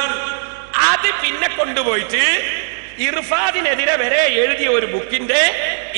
അത് പിന്നെ കൊണ്ടുപോയിട്ട് ഇർഫാദിനെതിരെ വരെ എഴുതിയ ഒരു ബുക്കിന്റെ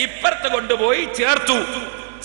ഇപ്പുറത്ത് കൊണ്ടുപോയി ചേർത്തു.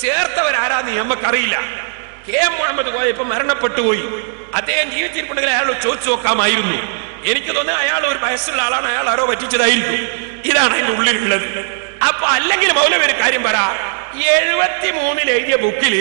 ചേർത്തവരാരാന്ന് നമുക്കറിയില്ല കെ എം മുഹമ്മദ് കോയ ഇപ്പൊ മരണപ്പെട്ടു പോയി. അദ്ദേഹം ജീവിച്ചിരിപ്പുണ്ടെങ്കിൽ അയാൾ ചോദിച്ചു നോക്കാമായിരുന്നു. എനിക്ക് തോന്നുന്നു അയാൾ ഒരു വയസ്സുള്ള ആളാണ് അയാൾ ആരോ പറ്റിച്ചതായിരിക്കും. ഇതാണ് അതിന്റെ ഉള്ളിലുള്ളത്. അപ്പൊ അല്ലെങ്കിൽ മൗലവി ഒരു കാര്യം പറ. എഴുപത്തി മൂന്നിൽ എഴുതിയ ബുക്കിൽ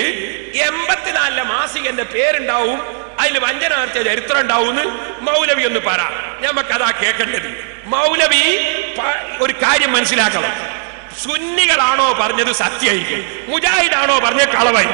എൺപത്തിനാലിലെ മാസികന്റെ പേരുണ്ടാവും അതിൽ വഞ്ചനാർച്ച ചരിത്രം ഉണ്ടാവും മൗലവി ഒന്ന് പറ. ഞമ്മക്കതാ കേൾക്കേണ്ടത്. മൗലവി ഒരു കാര്യം മനസ്സിലാക്കണം. സുന്നികളാണോ പറഞ്ഞത് സത്യമായിരിക്കും. മുജാഹിദാണോ പറഞ്ഞ കളവായി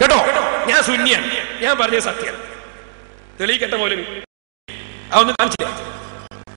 കേട്ടോ? ഞാൻ സുന്നിയാണ്. ഞാൻ പറഞ്ഞത് സത്യം തെളിയിക്കട്ടെ മൗലവി? അതൊന്ന് കാണിച്ചില്ല?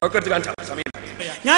ഒക്കെ എടുത്ത്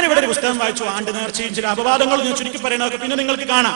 ഇവിടെ ഒരു പുസ്തകം വായിച്ചു. ആണ്ട് നേർച്ചയും ചില അപവാദങ്ങളും ഞാൻ ചുരുക്കി പറയണതൊക്കെ പിന്നെ നിങ്ങൾക്ക് കാണാം.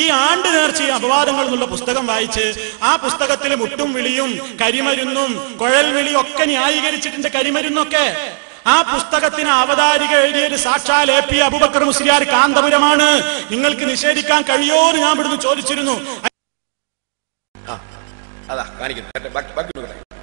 ഈ ആണ്ട് നേർച്ചയും അപവാദങ്ങൾ എന്നുള്ള പുസ്തകം വായിച്ച് ആ പുസ്തകത്തിൽ മുട്ടും വിളിയും കരിമരുന്നും കുഴൽ വിളിയും ഒക്കെ ന്യായീകരിച്ചിട്ടുണ്ട് കരിമരുന്നൊക്കെ. ആ പുസ്തകത്തിന് അവതാരിക എഴുതിയത് സാക്ഷാൽ എ പി അബുബക്കർ മുസ്ലിയാർ കാന്തപുരമാണ്. നിങ്ങൾക്ക് നിഷേധിക്കാൻ കഴിയോ എന്ന് ഞാൻ ഇവിടുന്ന് ചോദിച്ചിരുന്നു. അതാ കാണിക്കുന്നു.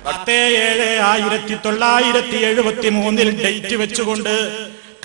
പത്ത് ഏഴ് ആയിരത്തി തൊള്ളായിരത്തി എഴുപത്തി മൂന്നിൽ ഡേറ്റ് വെച്ചുകൊണ്ട്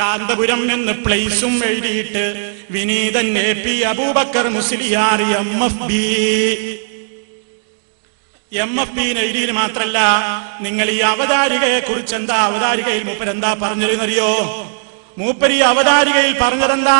കാന്തപുരം എന്ന് പ്ലേസും എഴുതിയിട്ട് വിനീതൻ A P Abubakar Musliyar M F B. M F B നൈരിയിൽ മാത്രല്ല നിങ്ങൾ ഈ അവതാരികയെ കുറിച്ച് എന്താ അവതാരികയിൽ മൂപ്പരെന്താ പറഞ്ഞിരുന്നറിയോ മൂപ്പരി അവതാരികയിൽ പറഞ്ഞതെന്താ?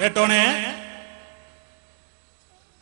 കേട്ടോണേ.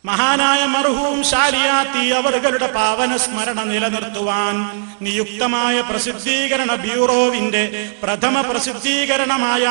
മഹാനായ മർഹൂം ഷാരിയാത്തി അവറുകളുടെ പാവന സ്മരണ നിലനിർത്തുവാൻ നിയുക്തമായ പ്രസിദ്ധീകരണ ബ്യൂറോവിന്റെ പ്രഥമ പ്രസിദ്ധീകരണമായ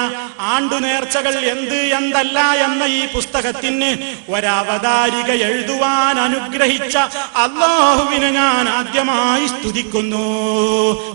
ആണ്ടുനേർച്ചകൾ എന്ത് എന്തല്ല എന്ന ഈ പുസ്തകത്തിന് ഒരവതാരിക എഴുതുവാൻ അനുഗ്രഹിച്ച അള്ളാഹുവിനെ ഞാൻ ആദ്യമായി സ്തുതിക്കുന്നു.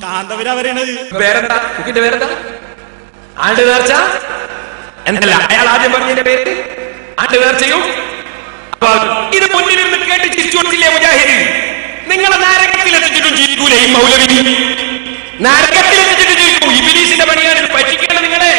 കാന്തവരവരണത് അയാൾ ആദ്യം പേര്? ആണ്ട് നേർച്ചയും ഇത് മുന്നിലിരുന്ന് കേട്ട് ചിരിച്ചുകൊണ്ടില്ലേ മുജാഹിദ്? നിങ്ങളെ നാരകത്തിലെത്തിച്ചിട്ടും ചിരിക്കൂലേ ഈ മൗലവി? നാരകത്തിലെത്തിച്ചിട്ട് ജീവിക്കൂ. ഇബിലീസിന്റെ പണിയാണ് ഇത് പറ്റിക്കേണ്ടത് നിങ്ങളെ.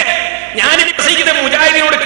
ഞാൻ പ്രസംഗിക്കുന്ന മുജാഹിദിനോട്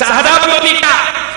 സഹതാപം തോന്നിയില്ല.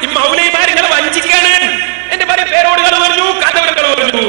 ഈ മൗലൈമാർ നിങ്ങളെ വഞ്ചിക്കാണ് എന്റെ പല പേരോടുകൾ പറഞ്ഞു കഥവറുകൾ പറഞ്ഞു.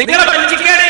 നിങ്ങളെ വഞ്ചിക്കാണ്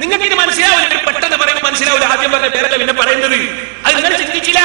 നിങ്ങൾക്ക് ഇത് മനസ്സിലാവില്ല? പെട്ടെന്ന് പറയുമ്പോൾ മനസ്സിലാവില്ല. ആദ്യം പറഞ്ഞ പേരല്ല പിന്നെ പറയുന്നത്. അത് നിങ്ങൾ ചിന്തിച്ചില്ല.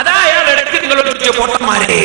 അതാ അയാൾ ഇടയ്ക്ക് നിങ്ങളോട് ചോദിച്ചു പൊട്ടന്മാരെ.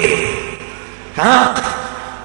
ആ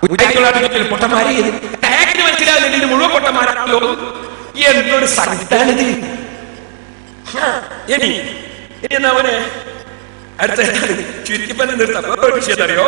ഉദയങ്ങളോട് തൊള്ളായിരത്തി പൊട്ടന്മാരെ അയാൾക്ക് മനസ്സിലാവില്ല മുഴുവൻ പൊട്ടന്മാരാണല്ലോ. എന്തൊരു സംഘാണിത് ഇനി ഇനി എന്നാ അവനെ അടുത്ത ചുരുക്കിപ്പന്നെ നിർത്താം. ഒരു വിഷയം അറിയോ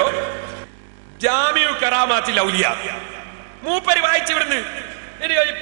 ജാമ്യു കറാമാത്തിൽ ഔലിയ. മൂപ്പര് വായിച്ചു ഇവിടുന്ന്.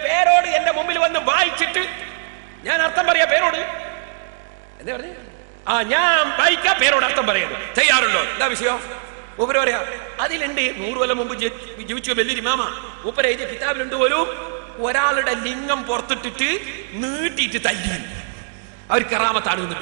പേരോട് എന്റെ മുമ്പിൽ വന്ന് വായിച്ചിട്ട് ഞാൻ അർത്ഥം പറയാ പേരോട്? എന്താ പറഞ്ഞു? ആ ഞാൻ വായിക്കാ പേരോട് അർത്ഥം പറയുന്നു ചെയ്യാറുണ്ടോ എന്താ വിഷയം? മൂപ്പര് പറയാ. അതിലുണ്ട് നൂറ് കൊല്ലം മുമ്പ് ജീവിച്ചു വലിയൊരു ഇമാമ. ഉപ്പര എഴുതിയ കിതാബിലുണ്ട് പോലും ഒരാളുടെ ലിംഗം പുറത്തിട്ടിട്ട് നീട്ടിയിട്ട് തല്ലി. അവർ കറാമത്താണ്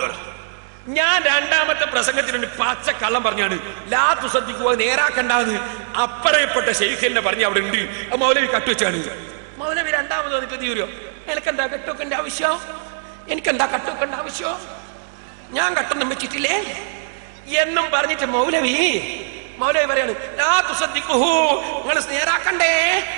ഞാൻ രണ്ടാമത്തെ പ്രസംഗത്തിലുണ്ട് പച്ച കള്ളം പറഞ്ഞാണ്. ലാ തുസദ്ദിക്കുക നേരാക്കണ്ടാന്ന് അപ്പറയപ്പെട്ട ശൈഖലിനെ പറഞ്ഞ് അവിടെ ഉണ്ട്. മൗലവി കട്ടുവെച്ചാണ് മൗലവി രണ്ടാമത് വന്നിട്ട് തീരുമോ എനിക്കെന്താ കട്ടുവെക്കേണ്ട ആവശ്യം? എനിക്കെന്താ കട്ടുവെക്കേണ്ട ആവശ്യം? ഞാൻ കട്ടൊന്നും വെച്ചിട്ടില്ലേ? എന്നും പറഞ്ഞിട്ട് മൗലവി മൗലവി പറയാണ് നിങ്ങൾ നേരാക്കണ്ടേ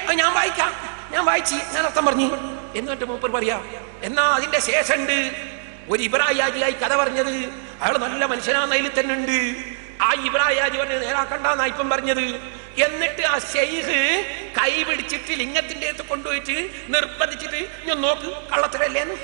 അത് ഞാൻ വായിക്കാം. ഞാൻ വായിച്ചു ഞാൻ അർത്ഥം പറഞ്ഞു. എന്നിട്ട് മൂപ്പർ പറയാ എന്നാ അതിന്റെ ശേഷമുണ്ട് ഒരു ഇബ്രാഹിയാജിയായി കഥ പറഞ്ഞത് അയാൾ നല്ല മനുഷ്യനാന്നതിൽ തന്നെ ഉണ്ട് ആ ഇബ്രാഹിയാജി പറഞ്ഞ് നേരാക്കണ്ടെന്നാ ഇപ്പം പറഞ്ഞത്. എന്നിട്ട് ആ ഷെയ്ഖ് കൈ പിടിച്ചിട്ട് ലിംഗത്തിന്റെ അടുത്ത് കൊണ്ടുപോയിട്ട് നിർബന്ധിച്ചിട്ട് ഞാൻ നോക്ക് കള്ളത്തരല്ലേന്ന്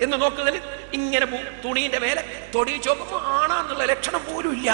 എന്ന്? നോക്കുന്നതിന് ഇങ്ങനെ തുണീന്റെ മേലെ തൊടി ചോപ്പ് ആണാന്നുള്ള ലക്ഷണം പോലും ഇല്ല.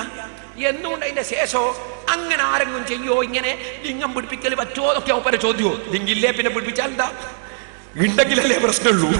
എന്നുകൊണ്ട് അതിന്റെ ശേഷോ അങ്ങനെ ആരെങ്കിലും ചെയ്യോ? ഇങ്ങനെ ലിംഗം പിടിപ്പിക്കൽ പറ്റുമോ എന്നൊക്കെ ഒപ്പര ചോദ്യമോ ലിംഗില്ലേ പിന്നെ പിടിപ്പിച്ചാൽ എന്താ? ഉണ്ടെങ്കിലല്ലേ പ്രശ്നമുള്ളൂ.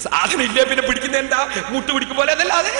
സാധനം ഇല്ലേ പിന്നെ പിടിക്കുന്ന എന്താ മുട്ട് പിടിക്കും പോലെ അതല്ലാതെ.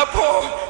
അപ്പോ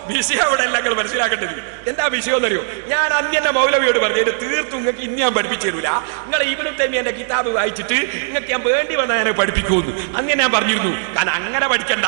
വിഷയം അവിടെ എല്ലാം നിങ്ങൾ മനസ്സിലാക്കേണ്ടത്. എന്താ വിഷയം എന്നറിയോ? ഞാൻ അന്ന് എന്നെ മൗലവിയോട് പറഞ്ഞു എന്റെ തീർത്തും നിങ്ങൾക്ക് ഇന്ന് ഞാൻ പഠിപ്പിച്ചു തരൂല. നിങ്ങൾ ഇവനും തന്നെ എന്റെ കിതാബ് വായിച്ചിട്ട് നിങ്ങൾക്ക് ഞാൻ വേണ്ടി വന്നാൽ ഞാൻ പഠിപ്പിക്കുമെന്ന് അങ്ങനെ ഞാൻ പറഞ്ഞിരുന്നു. കാരണം അങ്ങനെ പഠിക്കണ്ട.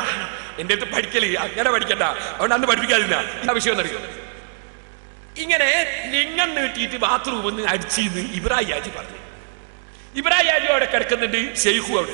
എന്റെ അടുത്ത് പഠിക്കൽ അങ്ങനെ പഠിക്കണ്ട. അതുകൊണ്ട് അന്ന് പഠിപ്പിക്കാതില്ല എന്താ വിഷയം എന്നറിയോ? ഇങ്ങനെ ലിംഗം നീട്ടിയിട്ട് ബാത്റൂമിൽ നിന്ന് അടിച്ചിന്ന് ഇബ്രാഹിയാജി പറഞ്ഞു. ഇബ്രാഹിം യാജി അവിടെ കിടക്കുന്നുണ്ട്. ഷെയ്ഖു അവിടെ.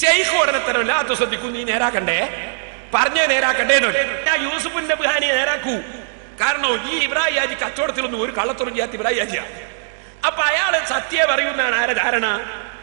ഷെയ്ഖു ഉടനെ തരല്ല അത് ശ്രദ്ധിക്കൂ നീ നേരാക്കണ്ടേ? പറഞ്ഞേ പറഞ്ഞു. ഞാൻ യൂസുഫിന്റെ ബുഹാനി നേരാക്കൂ. കാരണം ഈ ഇബ്രാഹിം ഇബ്രാഹിയാജി കച്ചവടത്തിലൊന്നും ഒരു കള്ളത്തുറം ചെയ്യാത്ത ഇബ്രാഹിയാജിയാ അപ്പൊ അയാൾ സത്യം പറയുന്നതാണ് ആരെ ധാരണ?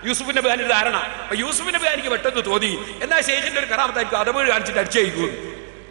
യൂസുഫിന്റെ ബുഹാനി ധാരണ. അപ്പൊ യൂസുഫിന്റെ ബഹാനിക്ക് പെട്ടെന്ന് തോന്നി. എന്നാ ശേഷിന്റെ ഒരു കറാമത്തായിരിക്കും അതമൊഴി കാണിച്ചിട്ട് അടിച്ചയക്കും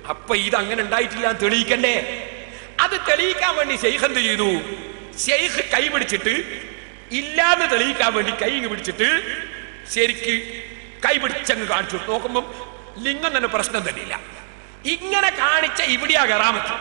അപ്പൊ ഇത് അങ്ങനെ ഉണ്ടായിട്ടില്ല തെളിയിക്കണ്ടേ? അത് തെളിയിക്കാൻ വേണ്ടി ഷെയ്ഖ് എന്ത് ചെയ്തു? ഷെയ്ഖ് കൈ പിടിച്ചിട്ട് ഇല്ലാന്ന് തെളിയിക്കാൻ വേണ്ടി കൈ പിടിച്ചിട്ട് ശരിക്ക് കൈ പിടിച്ചങ്ങ് കാണിച്ചു. നോക്കുമ്പം ലിംഗം തന്നെ പ്രശ്നം തന്നെയില്ല. ഇങ്ങനെ കാണിച്ച ഇവിടെയാ കറാമത്ത്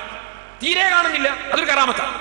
തീരെ കാണുന്നില്ല. അതൊരു കറാമത്താണ്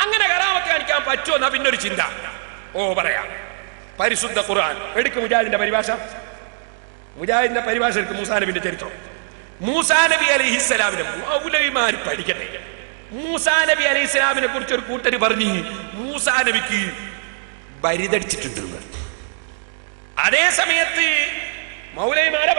അങ്ങനെ കറാമത്ത് കാണിക്കാൻ പറ്റുമോ എന്നാ പിന്നൊരു ചിന്ത. ഓ പറയാം. പരിശുദ്ധ ഖുർആൻ. എടുക്കും മുജാഹിദിന്റെ പരിഭാഷ. മുജാഹിദിന്റെ പരിഭാഷ എടുക്കും മൂസാനബിന്റെ ചരിത്രം. മൂസാനബി നബി അലൈഹി ഇസ്ലാമിനെ മൗലവിമാർ പഠിക്കട്ടെ. മൂസാനബി നബി അലൈഹി കുറിച്ച് ഒരു കൂട്ടർ പറഞ്ഞു മൂസാനബിക്ക് ബരിതടിച്ചിട്ടുണ്ട് അതേ സമയത്ത് മൗലവിമാരെ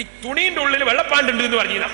ഈ തുണീന്റെ ഉള്ളിൽ വെള്ളപ്പാണ്ടുണ്ട് എന്ന് പറഞ്ഞതാ.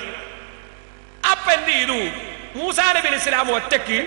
അപ്പൊ എന്ത് ചെയ്തു? മൂസാ നബി ഇസ്ലാം ഒറ്റയ്ക്ക്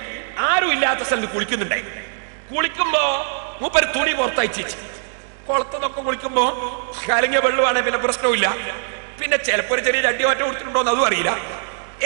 ആരും ഇല്ലാത്ത സ്ഥലത്ത് കുളിക്കുന്നുണ്ടായി. കുളിക്കുമ്പോ മൂപ്പര് തുണി പുറത്തയച്ചു കുളത്തുനിന്നൊക്കെ കുളിക്കുമ്പോ കലങ്ങിയ വെള്ളമാണ് പിന്നെ പ്രശ്നമില്ല പിന്നെ ചിലപ്പോ ഒരു ചെറിയ ചട്ടി മാറ്റം കൊടുത്തിട്ടുണ്ടോ എന്ന് അതും അറിയില്ല.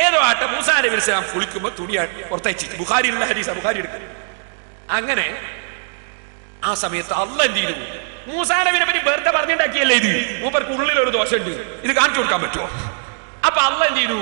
ഏതോ ആട്ട മൂസാ നബി ഇസ്ലാം കുളിക്കുമ്പോ തുണി പുറത്തയച്ചു ബുഹാരി ഹരീസ ബുഹാരി എടുക്കും അങ്ങനെ ആ സമയത്ത് അല്ല എന്ത് ചെയ്തു? മൂസാ നബിനെ പറ്റി വെറുതെ പറഞ്ഞുണ്ടാക്കിയല്ലേ ഇത്? മൂപ്പർക്ക് ഉള്ളിൽ ഒരു ദോഷമുണ്ട്. ഇത് കാണിച്ചു കൊടുക്കാൻ പറ്റുമോ? അപ്പൊ അല്ല എന്ത് ചെയ്തു?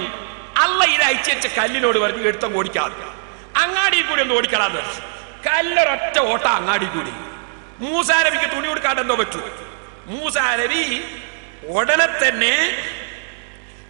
അല്ല ഇത് അയച്ചു വെച്ച കല്ലിനോട് പറഞ്ഞു എടുത്തം ഓടിക്കാതെ അങ്ങാടി കൂടി ഒന്ന് ഓടിക്കളാന്ന്. കല്ലൊരൊറ്റ ഓട്ട അങ്ങാടി കൂടി. മൂസാ നബിക്ക് തുണി കൊടുക്കാണ്ട് എന്തോ പറ്റൂ. മൂസാ നബി ഉടനെ തന്നെ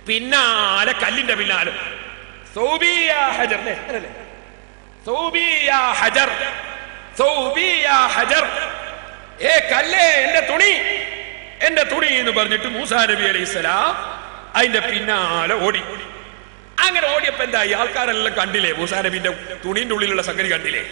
പിന്നാലെ കല്ലിന്റെ പിന്നാലെ. സൗബിയ ഹജർ ഹജർ. ഹജർ. ഏ കല്ലേ എന്റെ തുണി? എന്റെ തുണി എന്ന് പറഞ്ഞിട്ട് മൂസാ നബി അലൈഹി സ്വലാം അതിന്റെ പിന്നാലെ ഓടി. അങ്ങനെ ഓടിയപ്പോ എന്തായി ആൾക്കാരെല്ലാം കണ്ടില്ലേ? മൂസാ നബിന്റെ തുണിന്റെ ഉള്ളിലുള്ള സംഗതി കണ്ടില്ലേ?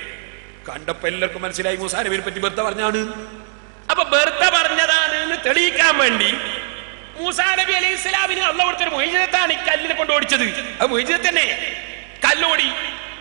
കണ്ടപ്പോ എല്ലാവർക്കും മനസ്സിലായി മൂസാ നബിനെ പറ്റി ബർത്ത പറഞ്ഞാണ്. അപ്പൊ ബർത്ത പറഞ്ഞതാണ് എന്ന് തെളിയിക്കാൻ വേണ്ടി മൂസാ നബി അലൈഹി സ്വലാമിന് അള്ള കൊടുത്തൊരു മൊയ്ജിതത്താണ് ഈ കല്ലിനെ കൊണ്ട് ഓടിച്ചത്. അത് മൊയ്ജിത തന്നെ. കല്ലോടി.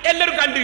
എല്ലാവരും കണ്ട്.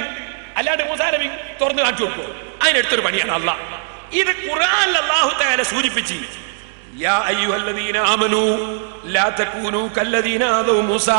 അല്ലാണ്ട് മൂസാ നബി തുറന്ന് കാണിച്ചു കൊടുക്കും. അതിനെടുത്തൊരു പണിയാണ് അല്ല ഇത് ഖുർആൻ അല്ലാഹു തആല സൂചിപ്പിച്ചു. യാ അയ്യുഹല്ലദീന ആമനൂ ലാ തകൂനൂ കല്ലദീന ആദൗ മൂസ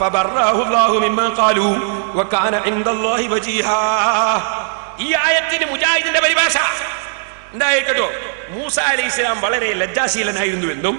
ഫബറഹു അല്ലാഹു മിമ്മ ഖാലൂ വകാന ഇൻദല്ലാഹി വജീഹാ. ഈ ആയത്തിന് മുജാഹിദിന്റെ പരിഭാഷ. എന്തായിട്ടോ? മൂസ അലൈഹി ഇസ്ലാം വളരെ ലജ്ജാശീലനായിരുന്നു എന്നും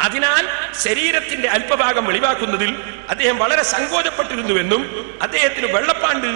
അതിനാൽ ശരീരത്തിന്റെ അല്പഭാഗം വെളിവാക്കുന്നതിൽ അദ്ദേഹം വളരെ സങ്കോചപ്പെട്ടിരുന്നുവെന്നും അദ്ദേഹത്തിന് വെള്ളപ്പാണ്ട്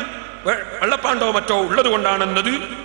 വെള്ളപ്പാണ്ടോ മറ്റോ ഉള്ളതുകൊണ്ടാണെന്നത്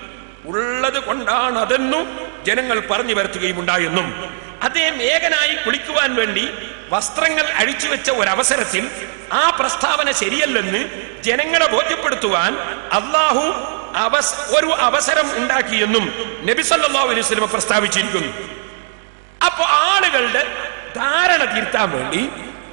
ഉള്ളത് കൊണ്ടാണ് അതെന്നും ജനങ്ങൾ പറഞ്ഞു വരുത്തുകയും ഉണ്ടായെന്നും. അദ്ദേഹം ഏകനായി കുളിക്കുവാൻ വേണ്ടി വസ്ത്രങ്ങൾ അഴിച്ചുവെച്ച ഒരവസരത്തിൽ ആ പ്രസ്താവന ശരിയല്ലെന്ന് ജനങ്ങളെ ബോധ്യപ്പെടുത്തുവാൻ അള്ളാഹു അവസ് ഒരു അവസരം ഉണ്ടാക്കിയെന്നും നബി സല്ലല്ലാഹു അലൈഹി വസല്ലം പ്രസ്താവിച്ചിരിക്കുന്നു. അപ്പൊ ആളുകളുടെ ധാരണ തീർത്താൻ വേണ്ടി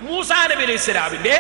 മൂസാ നബി അലൈഹി സ്വലാമിന്റെ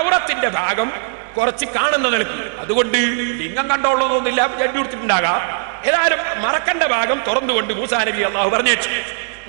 ഔറത്തിന്റെ ഭാഗം കുറച്ച് കാണുന്ന നിലയ്ക്ക്. അതുകൊണ്ട് ലിംഗം കണ്ടോളണമെന്നില്ല ചെടി കൊടുത്തിട്ടുണ്ടാകാം. ഏതായാലും മറക്കണ്ട ഭാഗം തുറന്നുകൊണ്ട് മൂസാ നബി അള്ളാഹു പറഞ്ഞു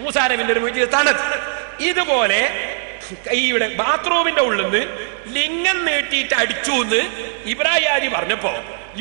മൂസാ നബിന്റെ ഒരു മുജിത്താണ് ഇതുപോലെ ഇവിടെ ബാത്റൂമിന്റെ ഉള്ളിൽ നിന്ന് ലിംഗം നീട്ടിയിട്ട് അടിച്ചു എന്ന് ഇബ്രാഹിം പറഞ്ഞപ്പോ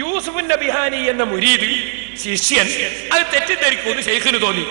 യൂസുഫ് നബിഹാനി എന്ന മുരീദ് ശിഷ്യൻ അത് തെറ്റിദ്ധരിക്കുമെന്ന് ഷെയ്ഖിന് തോന്നി.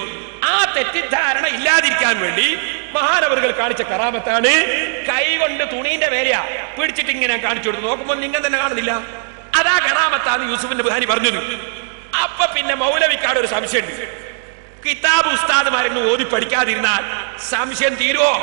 ആ തെറ്റിദ്ധാരണ ഇല്ലാതിരിക്കാൻ വേണ്ടി മഹാനവറുകൾ കാണിച്ച കറാമത്താണ് കൈ കൊണ്ട് തുണീന്റെ മേലെയാ പിടിച്ചിട്ട് ഇങ്ങനെ കാണിച്ചു കൊടുത്തു നോക്കുമ്പോൾ ലിംഗം തന്നെ കാണുന്നില്ല. അതാ കറാമത്താണ് യൂസുഫിന്റെ ബിഹാനി പറഞ്ഞത്. അപ്പൊ പിന്നെ മൗലവിക്കാട് ഒരു സംശയമുണ്ട്. കിതാബ് ഉസ്താദ്മാരെന്ന് ഓതി പഠിക്കാതിരുന്നാൽ സംശയം തീരുവോ?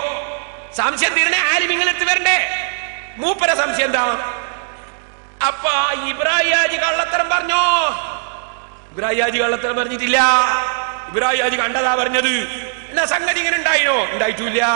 സംശയം തീരണേ ആലിമിങ്ങളെത്തി വരണ്ടേ? മൂപ്പര സംശയം എന്താ? അപ്പ ഇബ്രാഹിയാജി കള്ളത്തരം പറഞ്ഞോ? ഇബ്രാഹിയാജി കള്ളത്തരം പറഞ്ഞിട്ടില്ല. ഇബ്രാഹിയാജി കണ്ടതാ പറഞ്ഞത്. എന്നാ സംഗതി ഇങ്ങനെ ഉണ്ടായിനോ? ഉണ്ടായിട്ടില്ല.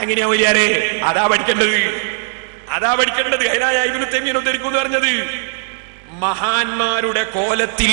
എങ്ങനെയാ വലിയാരെ അതാ പഠിക്കേണ്ടത്. അതാ പഠിക്കേണ്ടത്. അതിനായ ഇബിന് തെമ്മീൻ ഉദ്ധരിക്കൂന്ന് പറഞ്ഞത്. മഹാന്മാരുടെ കോലത്തിൽ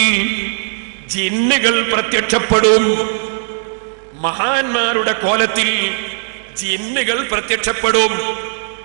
ജിന്നുകൾ പ്രത്യക്ഷപ്പെടും. മഹാന്മാരുടെ കോലത്തിൽ ജിന്നുകൾ പ്രത്യക്ഷപ്പെടും.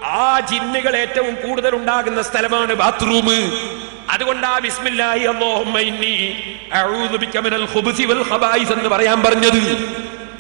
ആ ജിന്നുകൾ ഏറ്റവും കൂടുതൽ ഉണ്ടാകുന്ന സ്ഥലമാണ് ബാത്റൂം. അതുകൊണ്ട് ആ ഖബായിസ് എന്ന് പറയാൻ പറഞ്ഞത്.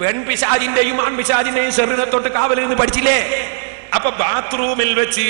പെൺപിശാജിന്റെയും ആൺപിശാജിന്റെയും ശരീരത്തോട്ട് എന്ന് പഠിച്ചില്ലേ? അപ്പൊ ബാത്റൂമിൽ വെച്ച്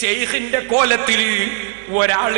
ഷെയ്ഖിന്റെ കോലത്തിൽ ഒരാൾ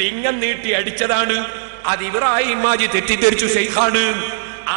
ലിംഗം നീട്ടി അടിച്ചതാണ്. അത് ഇബ്രാഹിം ഇമാജി തെറ്റിദ്ധരിച്ചു ഷെയ്ഖാണ്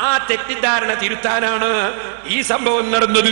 ആ തെറ്റിദ്ധാരണ തിരുത്താനാണ് ഈ സംഭവം നടന്നത്.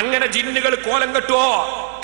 അങ്ങനെ ജിന്നുകൾ കോലം കെട്ടുവോ?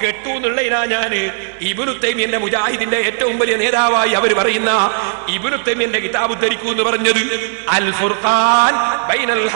കെട്ടു എന്നുള്ളതിനാ ഞാൻ. ഇബുനു തൈമിയന്റെ മുജാഹിദിന്റെ ഏറ്റവും വലിയ നേതാവായി അവർ പറയുന്ന ഇബുനു തൈമിയന്റെ കിതാബ് ഉദ്ധരിക്കൂ എന്ന് പറഞ്ഞത് അൽ ഫുർഖാൻ ബൈനൽ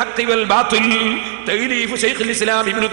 ഇസ്ലാം ഇബ്നു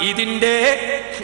ഇതിന്റെ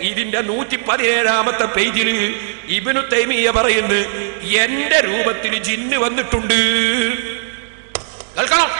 ഇതിന്റെ നൂറ്റി പതിനേഴാമത്തെ പേജിൽ ഇബ്നു തൈമിയ പറയുന്നു എന്റെ രൂപത്തിൽ ജിന്ന് വന്നിട്ടുണ്ട്. കേൾക്കണം.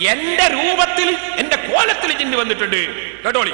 എന്റെ രൂപത്തിൽ എന്റെ കോലത്തിൽ ജിന്ന് വന്നിട്ടുണ്ട്. കേട്ടോളി.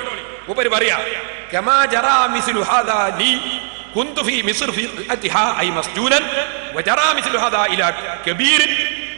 ഉപരി പറയാ. കമാ ജറാ മിസ്ലു ഹാദാ ലി كنت في مصر في رئتها أي مسجونا وجرى مثل هذا إلى كبير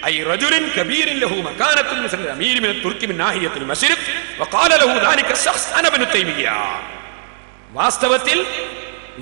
أي رجل كبير له مكانة مثل الأمير من الترك من ناحية المشرق وقال له ذلك الشخص أنا ابن تيمية വാസ്തവത്തിൽ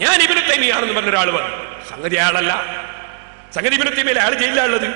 ഞാൻ ഇബിനു തൈമിയാണെന്ന് പറഞ്ഞ ഒരാൾ വന്നു സംഗതി അയാളല്ല സംഗതി ഇബിനു തൈമിയല്ല അയാൾ ജയിലിലുള്ളത്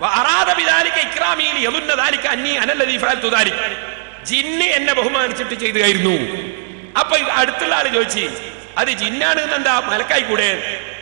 وأراد بذلك إكرامي ليظن ذلك أني أنا الذي فعلت ذلك ജിന്ന് എന്നെ ബഹുമാനിച്ചിട്ട് ചെയ്തായിരുന്നു അപ്പൊ അടുത്തുള്ള ആൾ ചോദിച്ചു അത് ജിന്നാണ് എന്താ മലക്കായി കൂടെ?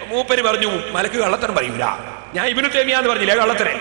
മൂപ്പര് പറഞ്ഞു മലക്ക് കള്ളത്തരം പറയൂല. ഞാൻ ഇവനു തേമിയാന്ന് പറഞ്ഞില്ലേ കള്ളത്തരേ.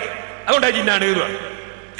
അതുകൊണ്ടാ ജിന്നാണ് എന്ന്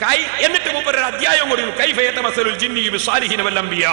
കൈ എന്നിട്ട് മൂപ്പര് അധ്യായം കൂടി കൈഫയത്ത മസലുൽ ജിന്നി സാലിഹിന വല്ലംബിയ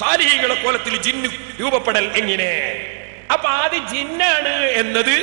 സാലിഹികളെ കോലത്തിൽ ജിന്നു രൂപപ്പെടൽ എങ്ങനെ? അപ്പൊ അത് ജിന്നാണ് എന്നത്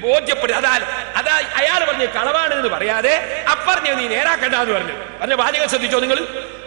ബോധ്യപ്പെടും. അതാ അതാ അയാൾ പറഞ്ഞ് കളവാണ് എന്ന് പറയാതെ അപ്പറഞ്ഞ നീ നേരാക്കണ്ട എന്ന് പറഞ്ഞു. പറഞ്ഞ വാചകം ശ്രദ്ധിച്ചോ നിങ്ങൾ?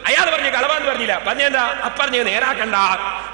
അയാൾ പറഞ്ഞു കളവാന്ന് പറഞ്ഞില്ല. പറഞ്ഞെന്താ? അപ്പറഞ്ഞ നേരാക്കണ്ട.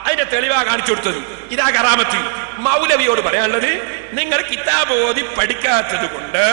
അതിന്റെ തെളിവാ കാണിച്ചു കൊടുത്തത്. ഇതാ കറാമത്ത് മൗലവിയോട് പറയാനുള്ളത് നിങ്ങൾ കിതാബ് ഓതി പഠിക്കാത്തത് കൊണ്ട്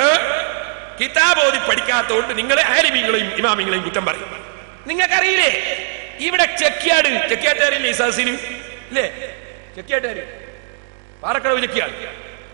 കിതാബ് ഓതി പഠിക്കാത്തതുകൊണ്ട് നിങ്ങൾ ആലിമീങ്ങളെയും ഇമാമിങ്ങളെയും കുറ്റം പറയും. നിങ്ങൾക്കറിയില്ലേ? ഇവിടെ ചെക്കിയാട് ചെക്കിയാട്ടുകാരില്ലേ ഇസാസിന് ഇല്ലേ? ചെക്കിയാട്ടേര് പാറക്കടവ് ചെക്കിയാട്.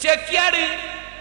ചെക്കിയാട്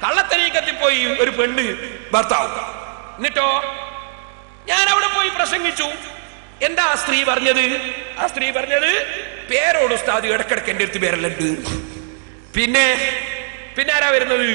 കള്ളത്തരീക്കത്തിൽ പോയി ഒരു പെണ്ണ് ഭർത്താവ്. എന്നിട്ടോ? ഞാൻ അവിടെ പോയി പ്രസംഗിച്ചു. എന്താ ആ സ്ത്രീ പറഞ്ഞത്? ആ സ്ത്രീ പറഞ്ഞത് പേരോട് ഉസ്താദ് ഇടക്കിടക്ക് എന്റെ അടുത്ത് പേരല്ലുണ്ട് പിന്നെ പിന്നെ ആരാ വരുന്നത്?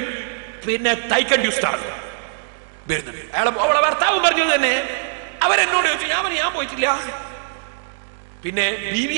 പിന്നെ തൈക്കണ്ടി ഉസ്താദ് വരുന്നത്. അയാളെ അവളെ ഭർത്താവും പറഞ്ഞത് തന്നെ. അവരെന്നോട് ചോദിച്ചു ഞാൻ ഞാൻ പോയിട്ടില്ല. പിന്നെ ബി വി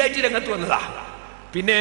ആയിട്ട് രംഗത്ത് വന്നതാ. പിന്നെ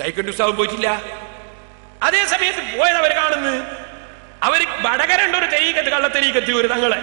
തൈക്കണ്ടി ഉസ്താവും പോയിട്ടില്ല. അതേ സമയത്ത് പോയത് അവർ കാണുന്നു അവർ വടകരണ്ടൊരു തെരീക്കത്ത് കള്ളത്തെരീക്കത്തി ഒരു തങ്ങളെ.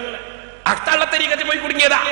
ആ കള്ളത്തെരീക്കത്തിൽ പോയി കുടുങ്ങിയതാ.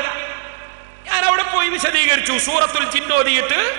ഞാൻ അവിടെ പോയി വിശദീകരിച്ചു. സൂറത്തുൽ ചിന്നോതിയിട്ട്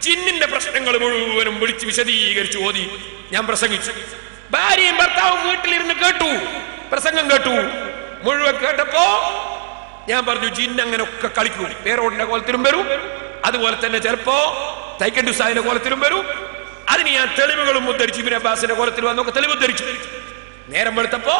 ജിന്നിന്റെ പ്രശ്നങ്ങൾ മുഴുവനും വിളിച്ച് വിശദീകരിച്ചു ഓതി. ഞാൻ പ്രസംഗിച്ചു. ഭാര്യയും ഭർത്താവും വീട്ടിലിരുന്ന് കേട്ടു. പ്രസംഗം കേട്ടു. മുഴുവൻ കേട്ടപ്പോ ഞാൻ പറഞ്ഞു ജിൻ അങ്ങനെ ഒക്കെ കളിക്കൂ. പേരോടിന്റെ കോലത്തിലും വരും. അതുപോലെ തന്നെ ചിലപ്പോ തൈക്കണ്ടു സാഹിന്റെ കോലത്തിലും വരും. അതിന് ഞാൻ തെളിവുകളും ഉദ്ധരിച്ചു. ഇബിൻ അബ്ബാസിന്റെ കോലത്തിൽ വന്നൊക്കെ തെളിവ് ഉദ്ധരിച്ചു നേരം വെളുത്തപ്പോ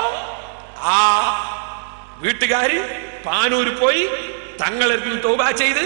ആ വീട്ടുകാര് പാനൂര് പോയി തങ്ങളിൽ നിന്ന് തോബ ചെയ്ത്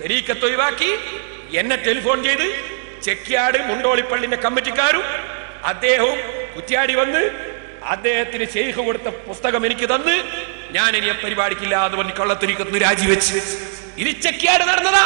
തെരീക്കത്ത് ഒഴിവാക്കി എന്നെ ടെലിഫോൺ ചെയ്ത് ചെക്കിയാട് മുണ്ടോളിപ്പള്ളിന്റെ കമ്മിറ്റിക്കാരും അദ്ദേഹവും കുറ്റ്യാടി വന്ന് അദ്ദേഹത്തിന് ഷെയ്ഖ് കൊടുത്ത പുസ്തകം എനിക്ക് തന്ന് ഞാൻ ഇനി പരിപാടിക്കില്ല എന്ന് പറഞ്ഞ് കള്ളത്തിരിക്കുന്നു രാജിവെച്ച്. ഇത് ചെക്കിയാട് നടന്നതാ.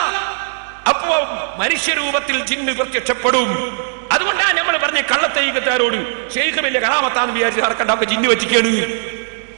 അപ്പോ മനുഷ്യരൂപത്തിൽ ജിന്ന് പ്രത്യക്ഷപ്പെടും. അതുകൊണ്ടാണ് നമ്മൾ പറഞ്ഞ കള്ളത്തൈക്കത്താരോട് ഷെയ്ഖ് വലിയ കറാമത്താന്ന് വിചാരിച്ച് നടക്കണ്ട ജിന്ന് പറ്റിക്കാണ്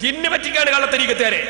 ജിന്ന് പറ്റിക്കാണ് കള്ളത്തരീക്കത്തേരെ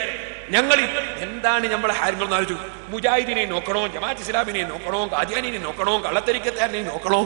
ഞങ്ങൾ എന്താണ് നമ്മളെ ഹാരങ്ങളെന്ന് ആലോചിച്ചു. മുജാഹിദിനെ നോക്കണോ ജമാഅത്ത് ഇസ്ലാമിനെ നോക്കണോ കാദ്യാനിനെ നോക്കണോ കള്ളത്തരിക്കത്താരനെ നോക്കണോ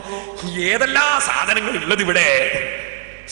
ഏതെല്ലാം സാധനങ്ങൾ ഉള്ളത് ഇവിടെ.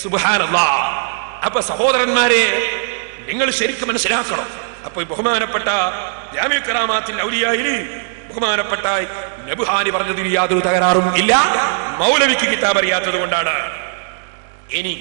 സുബാനല്ലാ അപ്പൊ സഹോദരന്മാരെ നിങ്ങൾ ശരിക്കും മനസ്സിലാക്കണം. അപ്പൊ ബഹുമാനപ്പെട്ട ജാമ്യ കറാമാത്തിൽ ഔലിയായി ബഹുമാനപ്പെട്ട നബുഹാനി പറഞ്ഞതിൽ യാതൊരു തകരാറും ഇല്ല. മൗലവിക്ക് കിതാബ് അറിയാത്തത് കൊണ്ടാണ്. ഇനി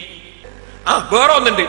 ആ വേറെ ഒന്നുണ്ട്.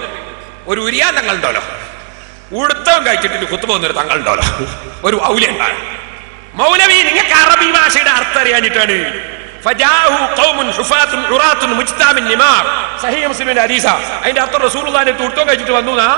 ഒരു ഉരിയാൻ തങ്ങളുണ്ടല്ലോ. ഉടുത്തവും കഴിച്ചിട്ട് കുത്തു പോകുന്നൊരു തങ്ങളുണ്ടല്ലോ. ഒരു ഔല്യ ഉണ്ടാണ് മൗലവി നിങ്ങൾക്ക് അറബി ഭാഷയുടെ അർത്ഥം അറിയാനിട്ടാണ് അതിന്റെ അർത്ഥം റസൂലുള്ളാഹിന്റെ തുടുത്തം കഴിച്ചിട്ട് വന്നുനാ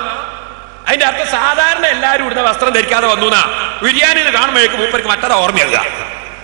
അതിന്റെ അർത്ഥം സാധാരണ എല്ലാവരും ഇടുന്ന വസ്ത്രം ധരിക്കാതെ വന്നുനാ ബിരിയാണി എന്ന് കാണുമ്പോഴേക്കും മൂപ്പർക്ക് മറ്റത് ഓർമ്മയാകുക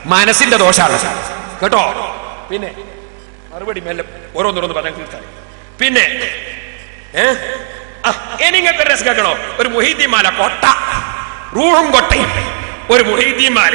മനസ്സിന്റെ ദോഷാണ്. കേട്ടോ? പിന്നെ മറുപടി മെല്ലെ ഓരോന്നോരോന്ന് പറഞ്ഞു തീർച്ചാണ് പിന്നെ ഏ? ആ, ഡ്രസ് കേൾക്കണോ? ഒരു മുഹീദ്ദീൻ മാല കൊട്ട. റൂഹും കൊട്ടയും. ഒരു മുഹീദ്ദീൻ മാല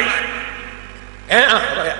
ഏ ആ പറയാം.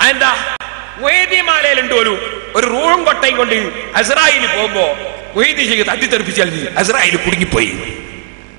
അതെന്താ? മുഹീദ്ദീൻ മാലയിലുണ്ട് ഒരു ഒരു റൂഹും കൊട്ടയും കൊണ്ട് അസ്രായിൽ പോകുമ്പോ മുഹീദ്ദീൻ ചെയ്ത് തട്ടിത്തെറിപ്പിച്ചാൽ അസ്രായിൽ കുടുങ്ങിപ്പോയി.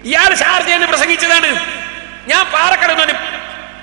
ഇയാൾ ഷാർജയെന്ന് പ്രസംഗിച്ചതാണ്. ഞാൻ പാറക്കടന്നു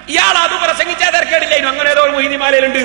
ഇയാൾ അത് പ്രസംഗിച്ചാൽ തിരക്കേടില്ലായിരുന്നു. അങ്ങനെ ഏതോ ഒരു മൊയ്തിമാലയിലുണ്ട്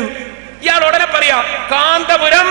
ഇയാൾ ഉടനെ പറയാ കാന്തപുരം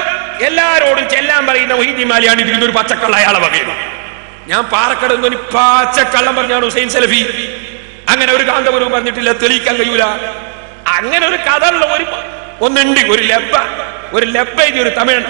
എല്ലാരോടും ചെല്ലാൻ പറയുന്ന മൊയ്തിമാലയാണ് ഇതിൽ ഒരു പച്ചക്കള്ള അയാളെ വകയത് ഞാൻ പാറക്കടന്നു പച്ചക്കള്ളം പറഞ്ഞാണ് ഹുസൈൻ സലഫി. അങ്ങനെ ഒരു കാന്തപുരവും പറഞ്ഞിട്ടില്ല തെളിയിക്കാൻ കഴിയൂല. അങ്ങനെ ഒരു കഥ ഉള്ള ഒരു ഒന്നുണ്ട് ഒരു ലബ്ബ. ഒരു ലബ്ബ എഴുതിയ ഒരു തമിഴ്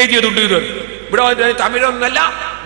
എഴുതിയതുണ്ട് ഇത്. ഇവിടെ തമിഴൊന്നല്ല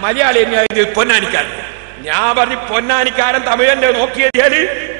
മലയാളി എഴുതിയത് പൊന്നാനിക്കാൻ ഞാൻ പറഞ്ഞു പൊന്നാനിക്കാരൻ തമിഴന്റെ നോക്കിയതിയാൽ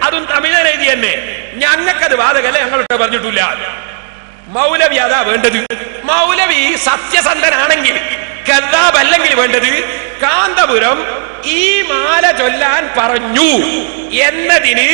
അതും തമിഴൻ എഴുതി തന്നെ ഞങ്ങൾക്കത് ബാധകല്ല ഞങ്ങളൊക്കെ പറഞ്ഞിട്ടില്ല. മൗലവി അതാ വേണ്ടത്. മൗലവി സത്യസന്ധനാണെങ്കിൽ അല്ലെങ്കിൽ വേണ്ടത് കാന്തപുരം ഈ മാല ചൊല്ലാൻ പറഞ്ഞു എന്നതിന്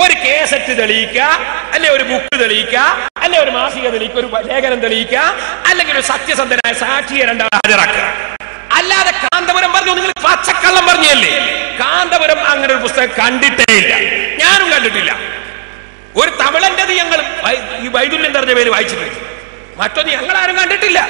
ഒരു കേസറ്റ് തെളിയിക്ക അല്ലെ ഒരു ബുക്ക് തെളിയിക്ക അല്ലെ ഒരു മാസിക തെളിയിക്ക ഒരു ലേഖനം തെളിയിക്ക അല്ലെങ്കിൽ ഒരു സത്യസന്ധനായ സാക്ഷിയെ രണ്ടാൾ ഹാജരാക്കുക. അല്ലാതെ കാന്തപുരം പറഞ്ഞു നിങ്ങൾ പച്ചക്കള്ളം പറഞ്ഞല്ലേ? കാന്തപുരം അങ്ങനെ ഒരു പുസ്തകം കണ്ടിട്ടേ ഇല്ല. ഞാനും കണ്ടിട്ടില്ല. ഒരു തമിഴന്റേത് ഞങ്ങൾ ഈ വൈദുല്യം തെരഞ്ഞ പേര് വായിച്ചിട്ടുണ്ട്. മറ്റൊന്ന് ഞങ്ങൾ ആരും കണ്ടിട്ടില്ല.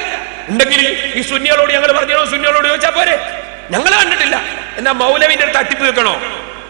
ഉണ്ടെങ്കിൽ ഈ സുന്നികളോട് ഞങ്ങൾ പറഞ്ഞോ സുന്നികളോട് ചോദിച്ചാൽ പോരെ? ഞങ്ങൾ കണ്ടിട്ടില്ല. എന്നാ മൗലവിന്റെ ഒരു തട്ടിപ്പ് വെക്കണോ?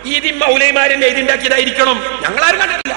ഈ ഇത് മൗലൈമാരൻ എഴുതിണ്ടാക്കിയതായിരിക്കണം. ഞങ്ങളാരും കണ്ടിട്ടില്ല.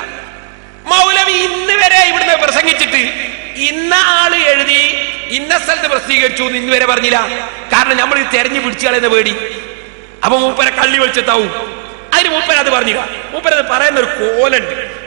മൗലവി ഇന്ന് വരെ ഇവിടുന്ന് പ്രസംഗിച്ചിട്ട് ഇന്ന ആൾ എഴുതി ഇന്ന സ്ഥലത്ത് പ്രസിദ്ധീകരിച്ചു എന്ന് ഇന്ന് വരെ പറഞ്ഞില്ല. കാരണം നമ്മൾ ഇത് തെരഞ്ഞു പിടിച്ചു കളയുന്ന പേടി. അപ്പൊ മൂപ്പരെ കള്ളി വെളിച്ചെത്താവും. അതിന് മൂപ്പര അത് പറഞ്ഞില്ല. മൂപ്പരത് പറയുന്ന ഒരു കോലുണ്ട്.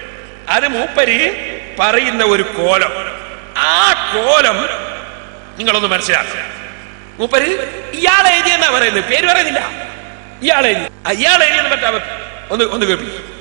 അത് മൂപ്പര് പറയുന്ന ഒരു കോലം. ആ കോലം നിങ്ങളൊന്ന് മനസ്സിലാക്കുക. മൂപ്പര് ഇയാൾ എഴുതിയെന്നാ പറയുന്നത്? പേര് പറയുന്നില്ല. ഇയാൾ എഴുതി. ഇയാൾ എഴുതിയെന്ന് പറ്റാ ഒന്ന് ഒന്ന് കേൾപ്പിക്കും.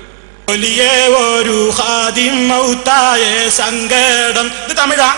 വലിയ ഒരു ഹാദിം മൗത്തായ സങ്കടം. ഇത് തമിഴാ?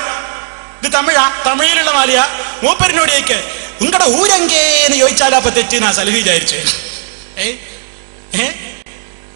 ഇത് തമിഴാ? തമിഴിലുള്ള മാലിയ? മൂപ്പരിനോട് ചോദിക്ക് ഉങ്കടെ ഊരങ്കേന്ന് ചോദിച്ചാലാ അപ്പൊ തെറ്റിനാ സലഹി വിചാരിച്ചു. ഏ? ഏ?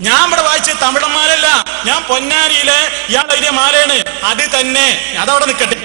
ഞാൻ ഇവിടെ വായിച്ച തമിഴന്മാരല്ല. ഞാൻ പൊന്നാരിയിലെ ഇയാൾ എഴുതിയ മാലയാണ്. അത് തന്നെ. അതവിടെ നിൽക്കട്ടെ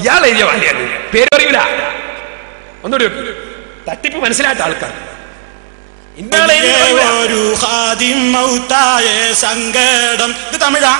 ഇയാൾ എഴുതിയ മാലയാണ്. പേര് പറയൂല ഒന്നുകൂടി. തട്ടിപ്പ് മനസ്സിലാത്ത ആൾക്കാർ. ഒരു സങ്കടം. ഇത് തമിഴാ.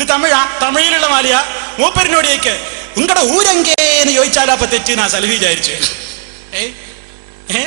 ഇത് തമിഴാ. തമിഴിലുള്ള മാലിയ. മൂപ്പരിനോടിയേക്ക് ചോദിക്ക് ഉങ്കടെ ഊരങ്കേന്ന് ചോദിച്ചാലാ അപ്പൊ തെറ്റിനാ സലഹി വിചാരിച്ചു. ഏ ഏ?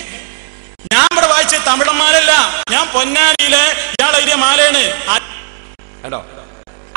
ഞാൻ ഇവിടെ വായിച്ച തമിഴന്മാരല്ല. ഞാൻ പൊന്നാനിയിലെ ഇയാൾ എഴുതിയ മാലയാണ് ഹലോ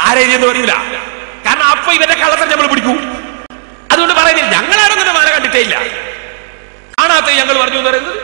ആരെഴുതിയെന്ന് പറയൂല കാരണം അപ്പൊ ഇവന്റെ കള്ളത്തെ നമ്മൾ പിടിക്കൂ. അതുകൊണ്ട് പറയുന്നില്ല. ഞങ്ങളാരും അങ്ങനെ മാല കണ്ടിട്ടേ ഇല്ല. കാണാത്ത ഞങ്ങൾ പറഞ്ഞു എന്ന് പറയുന്നത്?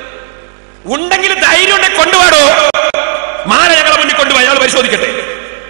ഉണ്ടെങ്കിൽ ധൈര്യം ഉണ്ടെങ്കിൽ കൊണ്ടുപോടോ മാല ഞങ്ങളെ മുന്നിൽ കൊണ്ടുപോയി. അയാൾ പരിശോധിക്കട്ടെ.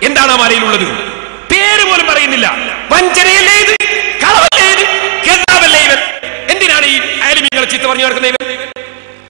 എന്താണ് ആ മാലയിലുള്ളത്? പേര് പോലും പറയുന്നില്ല. വഞ്ചനയല്ലേ ഇത്? കളവല്ലേ ഇത്? എന്തിനാണ് ഈ അയലിമിങ്ങളെ ചീത്ത പറഞ്ഞു കിടക്കുന്നത്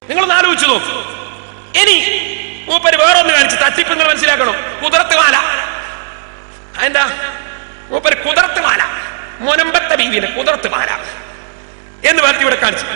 നിങ്ങളൊന്ന് ആലോചിച്ചു നോക്ക്. ഇനി മൂപ്പര് വേറൊന്ന് കാണിച്ച് തട്ടിപ്പ് നിങ്ങൾ മനസ്സിലാക്കണം. കുതിർത്ത് മാല. എന്താ മൂപ്പര് കുതിർത്ത് മാല. മുനമ്പത്തെ ബീവിന്റെ കുതിർത്ത് മാല. എന്ന് പറഞ്ഞ് ഇവിടെ കാണിച്ചു.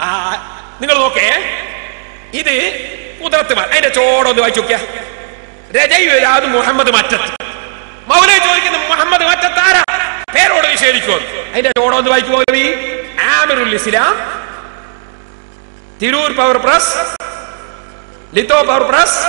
ആ നിങ്ങൾ നോക്കേ. ഇത് കുതിർത്ത് മാല. അതിന്റെ ചോടൊന്ന് വായിച്ചു നോക്കിയ. രജയുരാത് മുഹമ്മദ് മറ്റത്ത്. മൗലെ ചോദിക്കുന്നു മുഹമ്മദ് മറ്റത്താരാ പേരോട് നിഷേധിക്കുമോ അതിന്റെ ചോടൊന്ന് വായിക്കുമോ Amirul Islam Tirur power press litho power press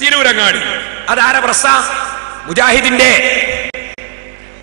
Tirurangadi. അതാര പ്രസ? മുജാഹിദിന്റെ.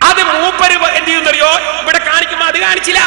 അത് മൂപ്പര് എന്ത് ചെയ്യുന്നറിയോ? ഇവിടെ കാണിക്കുമ്പോ അത് കാണിച്ചില്ല.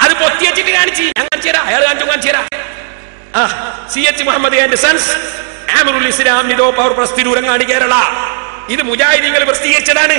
അത് പൊത്തി വെച്ചിട്ട് കാണിച്ചു. ഞാൻ കാണിച്ചു തരാം. അയാൾ കാണിച്ചു കാണിച്ചു തരാം. C H Muhammad sons Amirul Islam litho power press Tirurangadi Kerala. ഇത് മുജാഹിദീങ്ങൾ പ്രസിദ്ധീകരിച്ചതാണ്.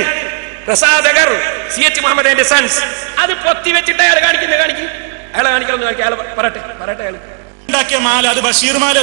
പ്രസാദകർ സി എച്ച് മുഹമ്മദ് സൺസ്. അത് പൊത്തി വെച്ചിട്ട് അയാൾ കാണിക്കുന്നത് കാണിക്കും. അയാളെ കാണിക്കണം കാണിക്കാം അയാൾ പറയട്ടെ പറയട്ടെ അയാൾ ഉണ്ടാക്കിയ മാല അത് ബഷീർ മാല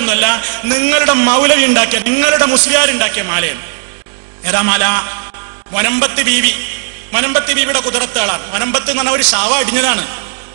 നിങ്ങളുടെ മൗലവി ഉണ്ടാക്കിയ നിങ്ങളുടെ മുസ്ലിയാരുണ്ടാക്കിയ മാലയാണ്. ഏതാ മാല? മൊനമ്പത്ത് ബീവി. മൊനമ്പത്ത് ബീവിയുടെ കുതിരത്താളാണ് മൊനമ്പത്ത് എന്ന് പറഞ്ഞ ഒരു ശവ അടിഞ്ഞതാണ്.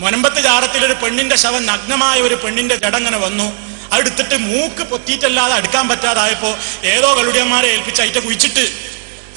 മൊനമ്പത്ത് ജാറത്തിൽ ഒരു പെണ്ണിന്റെ ശവം നഗ്നമായ ഒരു പെണ്ണിന്റെ ജടങ്ങനെ വന്നു. അടുത്തിട്ട് മൂക്ക് പൊത്തിയിട്ടല്ലാതെ അടുക്കാൻ പറ്റാതായപ്പോ ഏതോ കളുടിയന്മാരെ ഏൽപ്പിച്ച് അയിറ്റ കുഴിച്ചിട്ട്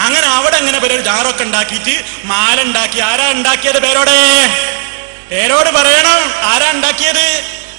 അങ്ങനെ അവിടെ അങ്ങനെ പേരൊരു ജാറൊക്കെ ഉണ്ടാക്കിയിട്ട് മാല ഉണ്ടാക്കി. ആരാ ഉണ്ടാക്കിയത് പേരോടെ? പേരോട് പറയണം ആരാ ഉണ്ടാക്കിയത്?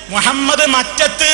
മുഹമ്മദ് മറ്റത്ത്.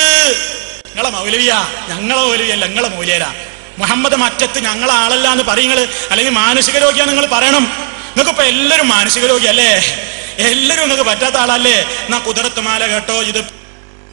നിങ്ങളെ മൗലവിയ? ഞങ്ങളെ മൗലവിയല്ല ഞങ്ങളെ മൗലിയരാ? മുഹമ്മദ് മറ്റത്ത് ഞങ്ങളെ ആളല്ല എന്ന് പറയുന്നത് അല്ലെങ്കിൽ മാനസിക രോഗിയാ നിങ്ങൾ പറയണം. നിങ്ങൾക്ക് ഇപ്പൊ എല്ലാവരും മാനസിക രോഗിയല്ലേ? എല്ലാവരും നിങ്ങൾക്ക് പറ്റാത്ത ആളല്ലേ? എന്നാ കുതിരത്ത് മാല കേട്ടോ ഇത്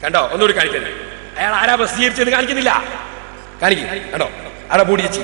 കണ്ടോ ഒന്നുകൂടി കാണിക്കുന്നത് അയാൾ ആരാ പ്രസിദ്ധീകരിച്ചത് കാണിക്കുന്നില്ല. കാണിക്കും കണ്ടോ? ആടെ പൂടിയച്ചി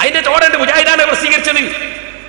അതിന്റെ ചോടുണ്ട് മുജാഹിദാണ് പ്രസിദ്ധീകരിച്ചത്.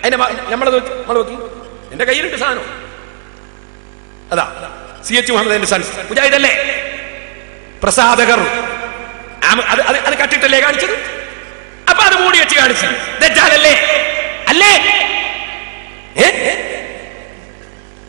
അതിന്റെ നമ്മളെ നമ്മൾ നോക്കി. എന്റെ കയ്യിലുണ്ട് സാധനം. അതാ സി എച്ച് മുഹമ്മദ് സൺസ് മുജാഹിദല്ലേ? പ്രസാദകർ അത് അത് കട്ടിട്ടല്ലേ കാണിച്ചത്? അപ്പൊ അത് മൂടി വെച്ച് കാണിച്ചു. അല്ലേ? ഏ?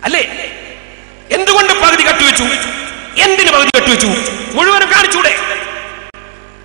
അല്ലേ? എന്തുകൊണ്ട് പകുതി കട്ടുവെച്ചു എന്തിന് പകുതി കട്ടുവെച്ചു മുഴുവനും കാണിച്ചൂടെ?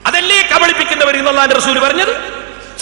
അതല്ലേ കബളിപ്പിക്കുന്നവർ എന്നുള്ള റസൂൽ പറഞ്ഞത്?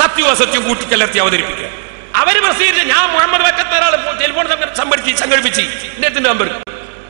സത്യവും അസത്യവും കൂട്ടിക്കലർത്തി അവതരിപ്പിക്കുക. അവർ പ്രസിദ്ധീകരിച്ച ഞാൻ മുഹമ്മദ് വക്കത്ത് ഒരാൾ ടെലിഫോൺ സംഘ- സംഘടിച്ച് സംഘടിപ്പിച്ച് ഇദ്ദേഹത്തിന്റെ നമ്പർ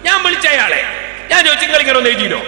ഞാൻ വിളിച്ച അയാളെ. ഞാൻ ചോദിച്ചു നിങ്ങൾ ഇങ്ങനെ ഒന്ന് എഴുതിയില്ലോ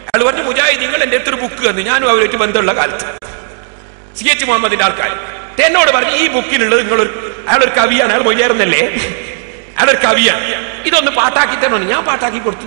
അയാൾ പറഞ്ഞു മുജാഹിദ് നിങ്ങൾ എന്റെ അടുത്തൊരു ബുക്ക് തന്നു. ഞാനും അവരുമായിട്ട് ബന്ധമുള്ള കാലത്ത്. സി എച്ച് മുഹമ്മദിന്റെ ആൾക്കാർ എന്നോട് പറഞ്ഞു ഈ ബുക്കിലുള്ളത് നിങ്ങൾ അയാളൊരു കവിയാണ്. അയാൾ മൊയ്യായിരുന്നല്ലേ അയാളൊരു കവിയാണ്. ഇതൊന്ന് പാട്ടാക്കി തന്നെ ഞാൻ പാട്ടാക്കി കൊടുത്തു.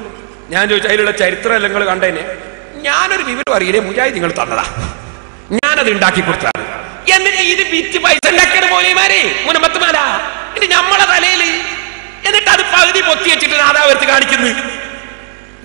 ഞാൻ ചോദിച്ചു അതിലുള്ള ചരിത്രം നിങ്ങൾ കണ്ടേനെ? ഞാനൊരു വിവരം അറിയില്ലേ? മുജാഹിദ് നിങ്ങൾ തന്നതാ. ഞാനത് ഉണ്ടാക്കി കൊടുത്തതാണ്. എന്നിട്ട് ഇത് വിറ്റ് പൈസ ഉണ്ടാക്കിയത് മോലിമാരെ മുനമത്തുമാല ഇത് നമ്മളെ തലയിൽ എന്നിട്ട് അത് പകുതി പൊത്തി വെച്ചിട്ട് നാദാവരത്ത് കാണിക്കുന്നു.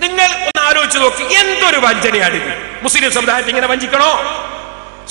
നിങ്ങൾ ഒന്ന് ആലോചിച്ച് നോക്കി എന്തൊരു വഞ്ചനയാണ് മുസ്ലിം സമുദായത്തെ ഇങ്ങനെ വഞ്ചിക്കണോ?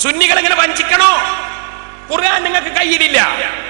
സുന്നികൾ ഇങ്ങനെ വഞ്ചിക്കണോ? ഖുർആൻ നിങ്ങൾക്ക് കയ്യിലില്ല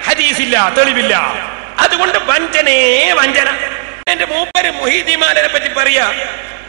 ഹദീസില്ല തെളിവില്ല. അതുകൊണ്ട് വഞ്ചനേ വഞ്ചന. എന്റെ മൂപ്പര് മൊഹീദിമാലനെ പറ്റി പറയാ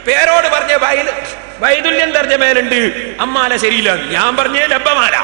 പേരോട് പറഞ്ഞ വൈതുല്യം വൈദുല്യം തർജമേലുണ്ട് അമ്മാല ശരിയില്ല. ഞാൻ പറഞ്ഞേ ലബ്ബമാല.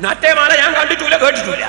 മറ്റേ മാല ഞാൻ കണ്ടിട്ടില്ല കേട്ടിട്ടില്ല.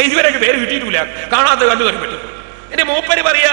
ഇതുവരെ പേര് കിട്ടിയിട്ടില്ല. കാണാത്ത കണ്ടു പറ്റും. എന്റെ മൂപ്പര് പറയാ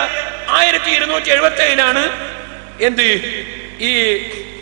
ആയിരത്തി ഇരുന്നൂറ്റി എഴുപത്തി ഏഴിലാണ് എന്ത് ഈ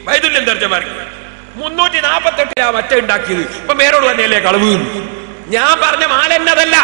വൈതുല്യം തർജമാർക്ക് മുന്നൂറ്റി മുന്നൂറ്റി നാപ്പത്തെട്ടിലാ മറ്റേ ഉണ്ടാക്കിയത്. ഇപ്പൊ പേരോട് തന്നെയല്ലേ കളവ്? ഞാൻ പറഞ്ഞ മാല എന്നതല്ല.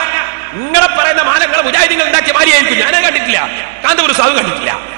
നിങ്ങളെ പറയുന്ന മാല നിങ്ങളെ മുജാഹിദികൾ ഉണ്ടാക്കിയ മാലിയായിരിക്കും. ഞാനത് കണ്ടിട്ടില്ല. കാന്തപുരം സാധു കണ്ടിട്ടില്ല.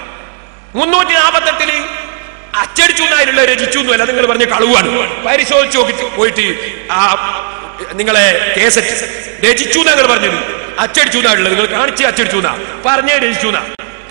മുന്നൂറ്റി നാപ്പത്തെട്ടിൽ അച്ചടിച്ചു എന്നായാലുള്ള രചിച്ചു എന്നല്ല നിങ്ങൾ പറഞ്ഞ കളുവാണ്. പരിശോധിച്ച് നോക്കി പോയിട്ട് ആ നിങ്ങളെ കേസറ്റ് രചിച്ചു നിങ്ങൾ പറഞ്ഞത്. അച്ചടിച്ചു എന്നാണുള്ളത് നിങ്ങൾ കാണിച്ച് അച്ചടിച്ചു എന്നാ പറഞ്ഞേ രചിച്ചു എന്നാ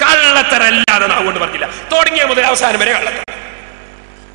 കള്ളത്തരല്ലാതെ കൊണ്ട് പറഞ്ഞില്ല. തുടങ്ങിയ മുതൽ അവസാനം വരെ കള്ളത്തരം.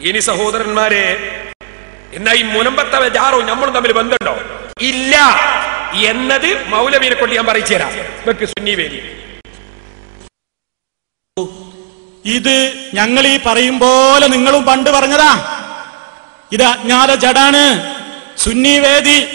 ഇനി സഹോദരന്മാരെ എന്നാ ഈ മുനമ്പത്തവ ജാറോ നമ്മളും തമ്മിൽ ബന്ധമുണ്ടോ? ഇല്ല. എന്നത് മൗലവീനെ കൊണ്ട് ഞാൻ പറയിച്ചു തരാം. സുന്നി വേലി ഇത് ഞങ്ങൾ ഈ പറയും പോലെ നിങ്ങളും പണ്ട് പറഞ്ഞതാ. ഇത് അജ്ഞാത ജഡാണ്. സുന്നി വേദി.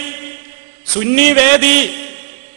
സുന്നി വേദി.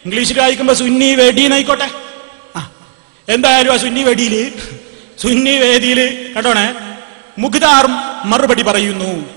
ഇംഗ്ലീഷിൽ വായിക്കുമ്പോ സുന്നി വേദി എന്നായിക്കോട്ടെ. എന്തായാലും ആ സുന്നി വെടിയിൽ സുന്നി വേദിയിൽ കേട്ടോണേ മുഖ്താർ മറുപടി പറയുന്നു.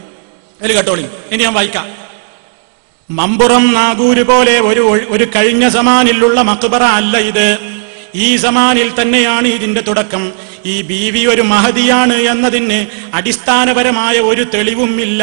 അതിൽ കേട്ടോളി ഇനി ഞാൻ വായിക്കാം. മമ്പുറം നാഗൂര് പോലെ ഒരു ഒരു കഴിഞ്ഞ സമാനിലുള്ള മക്ബറ അല്ല ഇത്. ഈ സമാനിൽ തന്നെയാണ് ഇതിന്റെ തുടക്കം. ഈ ബീവി ഒരു മഹതിയാണ് എന്നതിന് അടിസ്ഥാനപരമായ ഒരു തെളിവുമില്ല.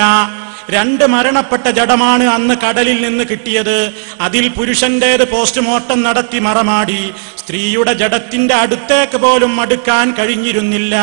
രണ്ട് മരണപ്പെട്ട ജഡമാണ് അന്ന് കടലിൽ നിന്ന് കിട്ടിയത്. അതിൽ പുരുഷന്റേത് പോസ്റ്റ്മോർട്ടം നടത്തി മറമാടി. സ്ത്രീയുടെ ജഡത്തിന്റെ അടുത്തേക്ക് പോലും അടുക്കാൻ കഴിഞ്ഞിരുന്നില്ല.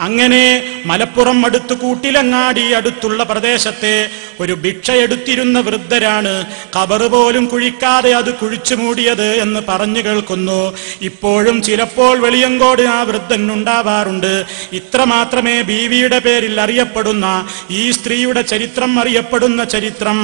അങ്ങനെ മലപ്പുറം അടുത്ത് കൂട്ടിലങ്ങാടി അടുത്തുള്ള പ്രദേശത്തെ ഒരു ഭിക്ഷയെടുത്തിരുന്ന വൃദ്ധരാണ് കബറ് പോലും കുഴിക്കാതെ അത് കുഴിച്ചു മൂടിയത് എന്ന് പറഞ്ഞു കേൾക്കുന്നു. ഇപ്പോഴും ചിലപ്പോൾ വെളിയങ്കോട് ആ വൃദ്ധൻ ഉണ്ടാവാറുണ്ട്. ഇത്ര മാത്രമേ ബീവിയുടെ പേരിൽ അറിയപ്പെടുന്ന ഈ സ്ത്രീയുടെ ചരിത്രം അറിയപ്പെടുന്ന ചരിത്രം.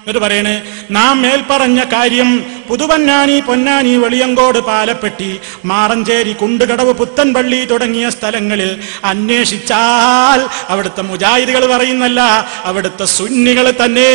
എന്നിട്ട് പറയണേ നാം മേൽപ്പറഞ്ഞ കാര്യം പുതുവന്നാനി പൊന്നാനി വെളിയങ്കോട് പാലപ്പെട്ടി മാറഞ്ചേരി കുണ്ടുകടവ് പുത്തൻപള്ളി തുടങ്ങിയ സ്ഥലങ്ങളിൽ അന്വേഷിച്ചാൽ അവിടുത്തെ മുജാഹിദുകൾ പറയുന്നല്ല അവിടുത്തെ സുന്നികൾ തന്നെ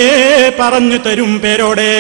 പറഞ്ഞു തരും പേരോടെ.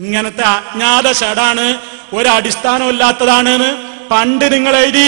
ഇങ്ങനത്തെ അജ്ഞാത ഷടാണ് ഒരടിസ്ഥാനം ഇല്ലാത്തതാണ് പണ്ട് നിങ്ങൾ എഴുതി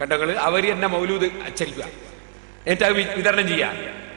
കണ്ടകൾ അവർ എന്നെ മൗലൂദ് അച്ചരിക്കുക എന്നിട്ട് വിതരണം ചെയ്യാ.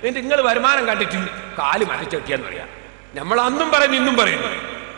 എന്നിട്ട് നിങ്ങൾ വരുമാനം കണ്ടിട്ട് കാൽ മരച്ചെട്ടിയാന്ന് പറയാം. നമ്മൾ അന്നും പറയും ഇന്നും പറയും.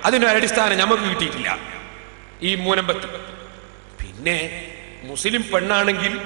അതിനൊരു അടിസ്ഥാനം നമുക്ക് കിട്ടിയിട്ടില്ല. ഈ മൂനമ്പത്ത്. പിന്നെ മുസ്ലിം പെണ്ണാണെങ്കിൽ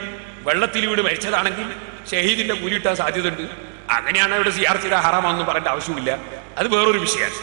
വെള്ളത്തിൽ വീട് മരിച്ചതാണെങ്കിൽ ഷഹീദിന്റെ കൂലി കിട്ടാൻ സാധ്യതയുണ്ട്. അങ്ങനെയാണ് ഇവിടെ ചെയ്ത ഹറാമെന്ന് പറയേണ്ട ആവശ്യമില്ല അത് വേറൊരു വിഷയമാണ്.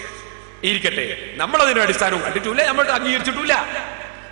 ഇരിക്കട്ടെ. നമ്മളതിന്റെ അടിസ്ഥാനവും കണ്ടിട്ടില്ല നമ്മൾ അംഗീകരിച്ചിട്ടില്ല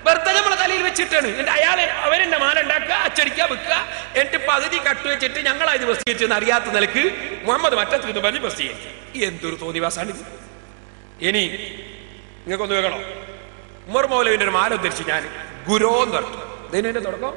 വെറുതെ നമ്മളെ തലയിൽ വെച്ചിട്ടാണ്. എന്നിട്ട് അയാൾ അവരെന്നെ മാല ഉണ്ടാക്കുക അച്ചടിക്കുക വെക്കുക. എന്നിട്ട് പകുതി കട്ട് വെച്ചിട്ട് അത് പ്രസിദ്ധീകരിച്ചെന്ന് അറിയാത്ത നിലയ്ക്ക് മുഹമ്മദ് മറ്റത്തിൽ നിന്ന് പറഞ്ഞ് പ്രസിദ്ധീകരിക്കും എന്തൊരു തോന്നിവാസാണിത് ഇനി നിങ്ങൾക്കൊന്ന് കേൾക്കണോ? ഉമർ മൗലവിന്റെ ഒരു മാല ഉദ്ധരിച്ച് ഞാൻ. ഗുരോ എന്ന് പറഞ്ഞു. ഇതിനെ തുടക്കം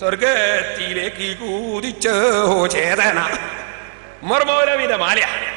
സ്വർഗത്തിലേക്ക് കൂതിച്ചോ ചേതന. ഉമർ മൗലവിന്റെ മാലയാണ്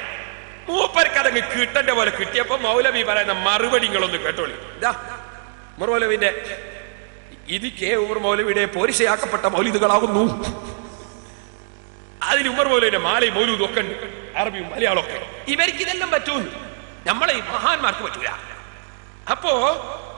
മൂപ്പർക്ക് അതങ്ങ് കിട്ടന്റെ പോലെ കിട്ടിയപ്പോ മൗലവി പറയുന്ന മറുപടികളൊന്ന് കേട്ടോളി. ഇതാ ഉമർ മൗലവിന്റെ ഇത് കെ ഉമർ മൗലവിയുടെ പോരിശയാക്കപ്പെട്ട മൗലിദുകളാകുന്നു. അതിൽ ഉമർ മൗലവിന്റെ മാലയും മൗലൂദും ഒക്കെ ഉണ്ട്. അറബിയും മലയാളമൊക്കെ. ഇവർക്ക് ഇതെല്ലാം പറ്റൂന്ന് നമ്മളെ ഈ മഹാന്മാർക്ക് പറ്റൂല. അപ്പോ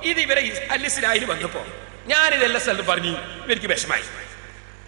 ഇത് ഇവരെ അല്ലിസിലായി വന്നപ്പോ ഞാൻ ഇതെല്ലാം സ്ഥലത്ത് പറഞ്ഞു ഇവർക്ക് വിഷമായി.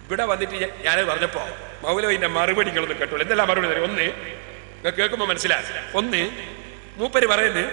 ഇവിടെ വന്നിട്ട് ഞാനത് പറഞ്ഞപ്പോ മൗലവിന്റെ മറുപടികളൊന്നും കേട്ടോ എന്തെല്ലാം മറുപടി തരും? ഒന്ന് കേൾക്കുമ്പോ മനസ്സിലായി ഒന്ന് മൂപ്പര് പറയുന്നത്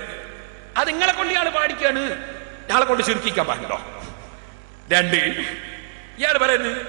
അത് നിങ്ങളെ കൊണ്ട് ഇയാൾ പാടിക്കാണ്. ഞങ്ങളെ കൊണ്ട് ചുരുക്കിക്കാൻ പറഞ്ഞോ രണ്ട് ഇയാൾ പറയുന്നത്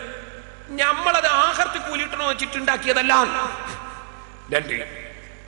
ഞമ്മളത് ആഹർത്ത് കൂലിട്ടണോ വെച്ചിട്ടുണ്ടാക്കിയതല്ല രണ്ട്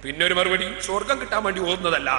പിന്നെ ഒരു മറുപടി സ്വർഗം കിട്ടാൻ വേണ്ടി ഓതുന്നതല്ല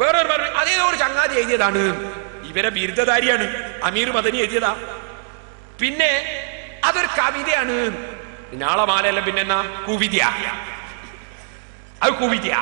വേറൊരു മറുപടി അതേ ഒരു ചങ്ങാതി എഴുതിയതാണ്. ഇവരെ ബിരുദധാരിയാണ്. അമീർ മദനി എഴുതിയതാ. പിന്നെ അതൊരു കവിതയാണ്. നാളെ മാലയല്ല പിന്നെ എന്നാ കുവിദ്യ. അത് കുവിദ്യ.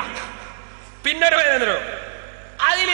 പിന്നെ ഒരു അതിൽ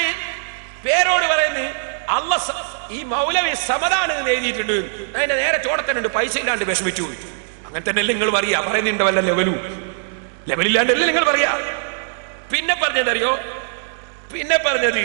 പേരോട് പറയുന്നത് അല്ല ഈ മൗലവി സമതാണ് എഴുതിയിട്ടുണ്ട്. അതിന്റെ നേരെ ചോടത്തനുണ്ട് പൈസ ഇല്ലാണ്ട് വിഷമിച്ചു അങ്ങനെ തന്നെ നിങ്ങൾ പറയാ പറയുന്നുണ്ട് വല്ല ലെവലും ലെവലില്ലാണ്ടല്ലേ നിങ്ങൾ പറയാ പിന്നെ പറഞ്ഞതറിയോ? പിന്നെ പറഞ്ഞത്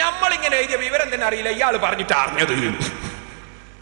നമ്മളിങ്ങനെ എഴുതിയ വിവരം തന്നെ അറിയില്ല. ഇയാൾ പറഞ്ഞിട്ട് അറിഞ്ഞത്.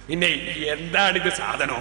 പിന്നെ എന്താണ് ഇത് സാധനോ?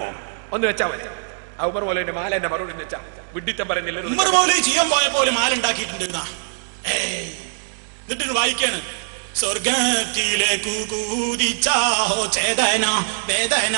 ഒന്ന് വെച്ചാ മതി. ഔമർ പോലെ മാല എന്റെ മറുപടി വെച്ചാ വിഡിത്തം പറയുന്നില്ല. ഉമർ മൗലവി ചെയ്യാൻ പോയ പോലെ മാലുണ്ടാക്കിയിട്ടുണ്ട് എന്നാ. എന്നിട്ട് വായിക്കാണ്. സ്വർഗത്തിലേക്കു കൂതിച്ചാഹോ ചേതന വേദന?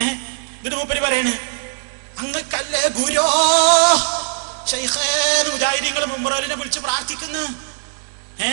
എന്നിട്ട് മൂപ്പര് പറയണ് അങ്ങക്കല്ലേ ഗുരോ? മുജാഹിദീങ്ങൾ മുമ്പറോലിനെ വിളിച്ച് പ്രാർത്ഥിക്കുന്നു. ഏ?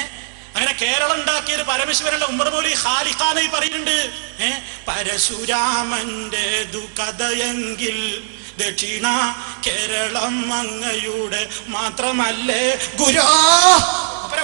അങ്ങനെ കേരളം ഉണ്ടാക്കിയത് പരമേശ്വരന്റെ ഉമ്മർ പോലി ഹാലിഖാനായി പറയുന്നുണ്ട്. ഏ? പരശുരാമന്റെ ദുഃഖതയെങ്കിൽ ദക്ഷിണ കേരളം അങ്ങയുടെ മാത്രമല്ലേ ഗുരോ?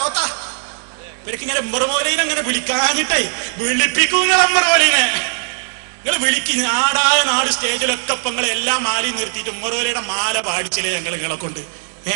ഓത്താ. ഇവർക്ക് ഇങ്ങനെ ഉമ്മർമോലീനെ അങ്ങനെ വിളിക്കാഞ്ഞിട്ടേ വിളിപ്പിക്കും നിങ്ങൾ ഉമ്മർമോലീനെ നിങ്ങൾ വിളിക്ക് നാടായ നാട് സ്റ്റേജിലൊക്കെ ഇപ്പൊ നിങ്ങളെ എല്ലാം മാലയും നിർത്തിയിട്ട് ഉമ്മറോലയുടെ മാല പാടിച്ചില്ലേ ഞങ്ങൾ നിങ്ങളെ കൊണ്ട്? ഏ?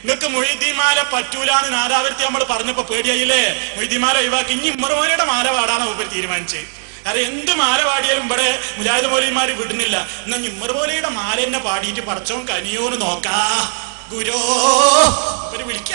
നിങ്ങൾക്ക് മൊയ്തീൻ മാല പറ്റൂലാന്ന് നാദാവരത്തി നമ്മൾ പറഞ്ഞപ്പോ പേടിയായില്ലേ? മൊയ്തീൻ മാല ഒഴിവാക്കി ഇനി ഉമ്മറമോലയുടെ മാല പാടാണ് മൂപ്പർ തീരുമാനിച്ചത് കാരണം എന്ത് മാല പാടിയാലും ഇവിടെ മുജാഹിദ് മൗലിമാര് വിടുന്നില്ല. എന്നാ ഉമ്മർമോലയുടെ മാല തന്നെ പാടിയിട്ട് പടച്ചോൻ കനിയോന്ന് നോക്കാ. ഗുരോ ഇവർ വിളിക്ക.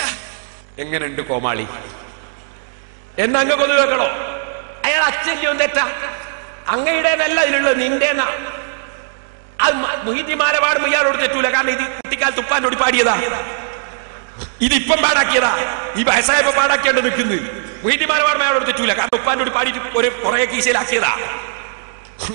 എങ്ങനെയുണ്ട് കോമാളി? എന്ന് അങ്ങ് കൊതുവെക്കണോ വെക്കണോ? അയാൾ അച്ഛന്റെ തെറ്റാ. അങ്ങയുടെ നല്ല ഇതിലുള്ളത് നിന്റെ അത് മുഹിതിമാരെ പാടും ഇയാളോട് തെറ്റൂല. കാരണം ഇത് കുട്ടിക്കാലത്ത് ഉപ്പാനോട് പാടിയതാ. ഇതിപ്പം പാടാക്കിയതാ. ഈ വയസ്സായപ്പോ പാടാക്കിയാണ് നിൽക്കുന്നത് മുഹിതിമാരെ പാടും അയാളോട് തെറ്റൂല. കാരണം ഓടി പാടിയിട്ട് ഒരു കുറെ കീശയിലാക്കിയതാ.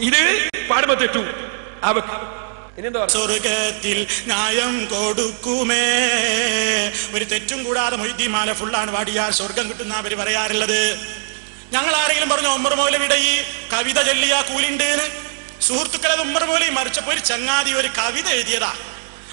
ഇത് പാടുമ്പോ തെറ്റു. അവക്ക്? സ്വർഗത്തിൽ ന്യായം കൊടുക്കുമേ. ഒരു തെറ്റും കൂടാതെ മൊയ്തി മാല ഫുള്ളാണ് പാടിയാൽ സ്വർഗം കിട്ടുന്ന അവർ പറയാറുള്ളത്. ഞങ്ങൾ ആരെങ്കിലും പറഞ്ഞു ഉമ്മർ മൗലവിയുടെ ഈ കവിത ചൊല്ലിയ കൂലിണ്ട് സുഹൃത്തുക്കളെ ഉമ്മർ മൗലവി മറിച്ചപ്പോ ഒരു ചങ്ങാതി ഒരു കവിത എഴുതിയതാ.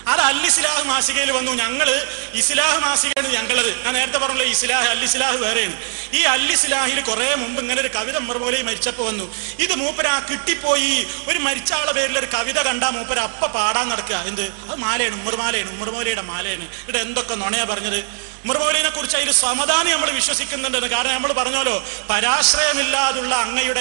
അത് അൽ ഇസ്ലാഹ് മാസികയിൽ വന്നു. ഞങ്ങൾ ഇസ്ലാഹ് മാസികയാണ് ഞങ്ങളത്. ഞാൻ നേരത്തെ പറഞ്ഞല്ലോ ഇസ്ലാഹ് അൽ ഇസ്ലാഹ് വേറെയാണ്. ഈ അൽ ഇസ്ലാഹിൽ കുറെ മുമ്പ് ഇങ്ങനെ ഒരു കവിത ഉമ്മർ മരിച്ചപ്പോൾ മരിച്ചപ്പോ വന്നു. ഇത് മൂപ്പര കിട്ടിപ്പോയി. ഒരു മരിച്ച ആളെ പേരിൽ ഒരു കവിത കണ്ടാ മൂപ്പര അപ്പ പാടാൻ നടക്കുക. എന്ത്? അത് മാലയാണ് ഉമ്മർമാലയാണ് ഉമ്മർമോലയുടെ മാലയാണ്. ഇവിടെ എന്തൊക്കെ നുണയാ പറഞ്ഞത്? ഉമ്മർമോലിനെ കുറിച്ച് അതിൽ സമാധാനം നമ്മൾ വിശ്വസിക്കുന്നുണ്ടെന്ന്. കാരണം നമ്മൾ പറഞ്ഞോലോ പരാശ്രയമില്ലാതുള്ള അങ്ങയുടെ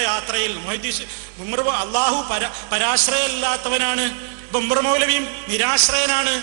യാത്രയിൽ മൊഹദ്ദീഷ് ഉമ്മർ അള്ളാഹു പരാ പരാശ്രയമില്ലാത്തവനാണ്. ഇപ്പൊ ഉമ്മർ മൗലവിയും നിരാശ്രയനാണ്.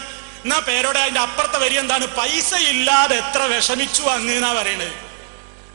എന്നാ പേരോടെ അതിന്റെ അപ്പുറത്തെ വരി എന്താണ്? പൈസ ഇല്ലാതെ എത്ര വിഷമിച്ചു അങ്ങ് എന്നാ പറയണത്?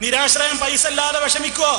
നിരാശ്രയം പൈസ ഇല്ലാതെ വിഷമിക്കുവോ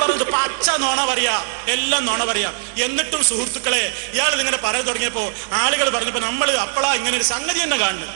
പറഞ്ഞത്? പച്ച നോണ പറയാ. എല്ലാം നോണ പറയാ. എന്നിട്ടും സുഹൃത്തുക്കളെ ഇയാൾ ഇങ്ങനെ പറയാൻ തുടങ്ങിയപ്പോ ആളുകൾ പറഞ്ഞപ്പോ നമ്മൾ അപ്പളാ ഇങ്ങനെ ഒരു സംഗതി തന്നെ കാണുന്നു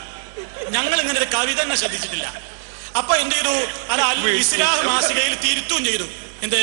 ഞങ്ങൾ ഇങ്ങനെ ഒരു കവിത തന്നെ ശ്രദ്ധിച്ചിട്ടില്ല. അപ്പൊ എന്ത് ചെയ്തു? അല്ല അൽ ഇസ്ലാഹ് മാസികയിൽ തിരുത്തും ചെയ്തു. എന്ത്?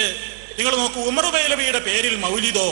നിങ്ങൾ നോക്കൂ ഉമർ ബൈലബിയുടെ പേരിൽ മൗലിദോ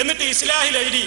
എന്നിട്ട് ഇസ്ലാഹിൽ എഴുതി.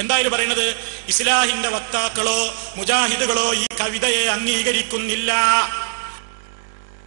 എന്തായാലും പറയുന്നത് ഇസ്ലാഹിന്റെ വക്താക്കളോ മുജാഹിദുകളോ ഈ കവിതയെ അംഗീകരിക്കുന്നില്ല.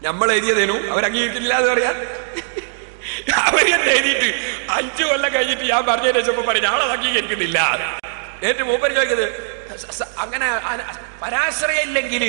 നമ്മൾ എഴുതിയതേനു അവർ അംഗീകരിക്കുന്നില്ല എന്ന് പറയാൻ? അവർ എന്നെ എഴുതിയിട്ട്? അഞ്ചു കൊല്ലം കഴിഞ്ഞിട്ട് ഞാൻ പറഞ്ഞതിന് ശേഷം പറഞ്ഞു ഞാളത് അംഗീകരിക്കുന്നില്ല. ഏറ്റവും മൂപ്പര് ചോദിക്കുന്നത് അങ്ങനെ പരാശ്രയമില്ലെങ്കിൽ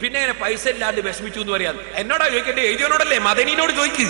പിന്നെ പൈസ ഇല്ലാണ്ട് വിഷമിച്ചു എന്ന് പറയാം എന്നോടാ ചോദിക്കട്ടെ എഴുതിയോടല്ലേ മദനീനോട് ചോദിക്ക്.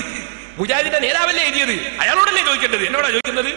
മുജാഹിദിന്റെ നേതാവല്ലേ എഴുതിയത്? അയാളോടല്ലേ ചോദിക്കേണ്ടത്? എന്നോടാ ചോദിക്കുന്നത്?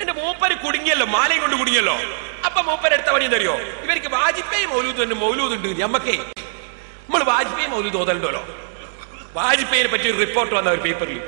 എന്റെ മൂപ്പര് കുടുങ്ങിയല്ലോ മാലയും കൊണ്ട് കുടുങ്ങിയല്ലോ. അപ്പൊ മൂപ്പര് എടുത്ത പണി തരുമോ ഇവർക്ക് വാജിപ്പേ മൗലൂദ് ഉണ്ട് മൗലൂദ് ഉണ്ട് നമ്മക്കേ നമ്മൾ വാജ്പേയി മൗലൂദ് ഓതലുണ്ടല്ലോ വാജ്പേയിനെ പറ്റി ഒരു റിപ്പോർട്ട് വന്ന ഒരു പേപ്പറിൽ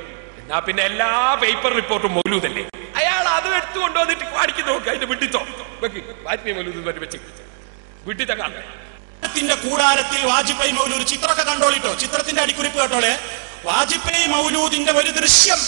എന്നാ പിന്നെ എല്ലാ പേപ്പർ റിപ്പോർട്ടും മൗലൂദല്ലേ. അയാൾ അത് എടുത്തു കൊണ്ടുവന്നിട്ട് പാടിക്ക് നോക്ക് അതിന്റെ വിട്ടിത്തോ വെക്ക് വാജ്പേയി മൗലൂദ് പറ്റി വെച്ച്. വിട്ടിത്ത കാണാം. കൂടാരത്തിൽ വാജ്പേയി മൗലൂദ് ചിത്രമൊക്കെ കണ്ടോളിട്ടോ? ചിത്രത്തിന്റെ അടിക്കുറിപ്പ് കേട്ടോളെ? വാജ്പേയി മൗലൂദിന്റെ ഒരു ദൃശ്യം.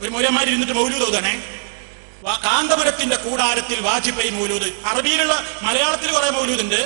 ഒരു മൂലന്മാർ ഇരുന്നിട്ട് മൗലൂദ് ഓതണേ കാന്തപുരത്തിന്റെ കൂടാരത്തിൽ വാജിപ്പേ മൗലൂദ്. അറബിയിലുള്ള മലയാളത്തിൽ കുറെ മൗലൂദ് ഉണ്ട്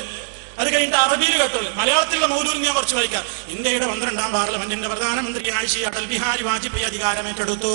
അത് കഴിഞ്ഞിട്ട് അറബിയിൽ കേട്ടോളൂ മലയാളത്തിലുള്ള മൗലൂദ് ഞാൻ കുറച്ച് വായിക്കാം. ഇന്ത്യയുടെ പന്ത്രണ്ടാം പാർലമെന്റിന്റെ പ്രധാനമന്ത്രി ആഴ്ച അടൽ ബിഹാരി വാജ്പേയി അധികാരം ഏറ്റെടുത്തു.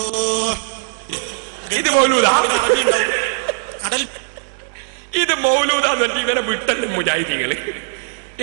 ഇത് അടൽ ഇത് മൗലൂദാന്ന് ഇവരെ ഇവനെ വിട്ടല്ലേ മുജാഹിദികൾ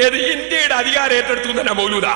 ഏത് ഇന്ത്യയുടെ അധികാരം ഏറ്റെടുത്തു തന്നെ മൗലൂദ.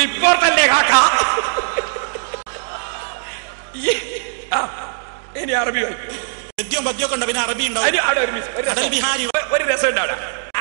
റിപ്പോർട്ടല്ലേ കാക്ക? ഇനി അറബി ഒരു രസം.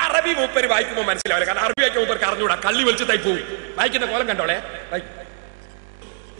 അറബി മൂപ്പര് വായിക്കുമ്പോൾ മനസ്സിലാവില്ല. കാരണം അറബി വായിക്കാൻ മൂപ്പർക്ക് അറിഞ്ഞൂടാ. കള്ളി വലിച്ചു തൈ പോവും. വായിക്കുന്ന കോലം കണ്ടോളെ.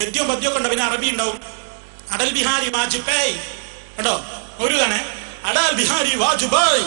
ഗദ്യവും പദ്യമൊക്കെ ഉണ്ട് പിന്നെ അറബി ഉണ്ടാവും. അടൽ ബിഹാരി വാജ്പേയി. കേട്ടോ ഒരു തന്നെ അടൽ ബിഹാരി വാജ്പേയി.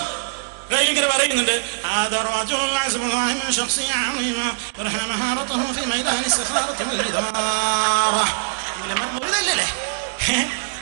ഇവിടെ ഇങ്ങനെ പറയുന്നുണ്ട് هذا الرجل العزم الراحم شخصية عظيمة ورحم مهارته في ميدان السخارة والإدارة ഇങ്ങനെ മൗലിദല്ലേ? ഹേ?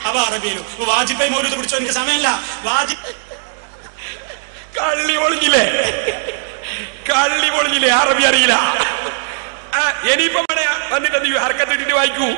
അപ്പൊ അറബിയിലും വാജിപ്പേയി മൗലൂദ് പിടിച്ചോ എനിക്ക് സമയമല്ല വാജി കള്ളി പൊളിഞ്ഞില്ലേ കള്ളി പൊളിഞ്ഞില്ലേ അറബി അറിയില്ല ആ, ഇനിയിപ്പം വേണേ വന്നിട്ട് എന്ത് ചെയ്യും ഹർക്കത്തിട്ടിട്ട് വായിക്കൂ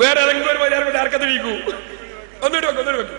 വേറെ ഏതെങ്കിലും ഒരു മലയാളം കൊണ്ട് ഹർക്കത്തിടിക്കൂ ഒന്നിട്ട് വെക്കും ഒന്നിട്ട് വെക്കും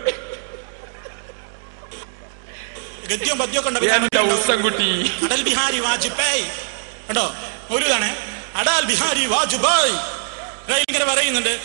ഗദ്യവും പദ്യമൊക്കെ ഉണ്ടോട്ടി അടൽ ബിഹാരി വാജ്പേയ്. കണ്ടോ? ഒരു ഇതാണ് അടൽ ബിഹാരി വാജ്പേയ്. ഇങ്ങനെ പറയുന്നുണ്ട്.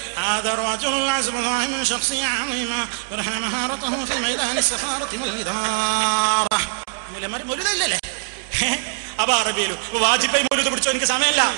അപ്പൊ അറബിയിലും. വാജ്പേയി മുരുത് പിടിച്ചോ? എനിക്ക് സമയമില്ല.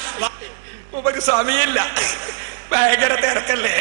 സമയമില്ല. ഭയങ്കര തിരക്കല്ലേ?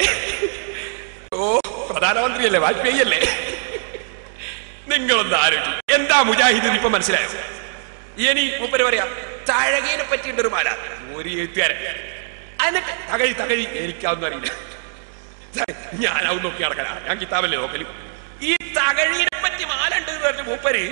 ഓ പ്രധാനമന്ത്രിയല്ലേ? വാജ്പേയി അല്ലേ? നിങ്ങളൊന്ന് ആലോചിക്കും. എന്താ മുജാഹിദ് ഇപ്പൊ മനസ്സിലായോ? ഇനി മൂപ്പര് പറയാ തഴകീനെ പറ്റിയുണ്ട് ഒരു മാല. ഒരു എഴുത്തുകാരൻ. എന്നിട്ട് തകഴി തകഴി എനിക്കാവുന്ന അറിയില്ല. ഞാനാവും നോക്കി നടക്കല ഞാൻ കിതാബല്ലേ നോക്കൽ. ഈ തകഴീനെ പറ്റി മാല ഉണ്ട് എന്ന് പറഞ്ഞ മൂപ്പര്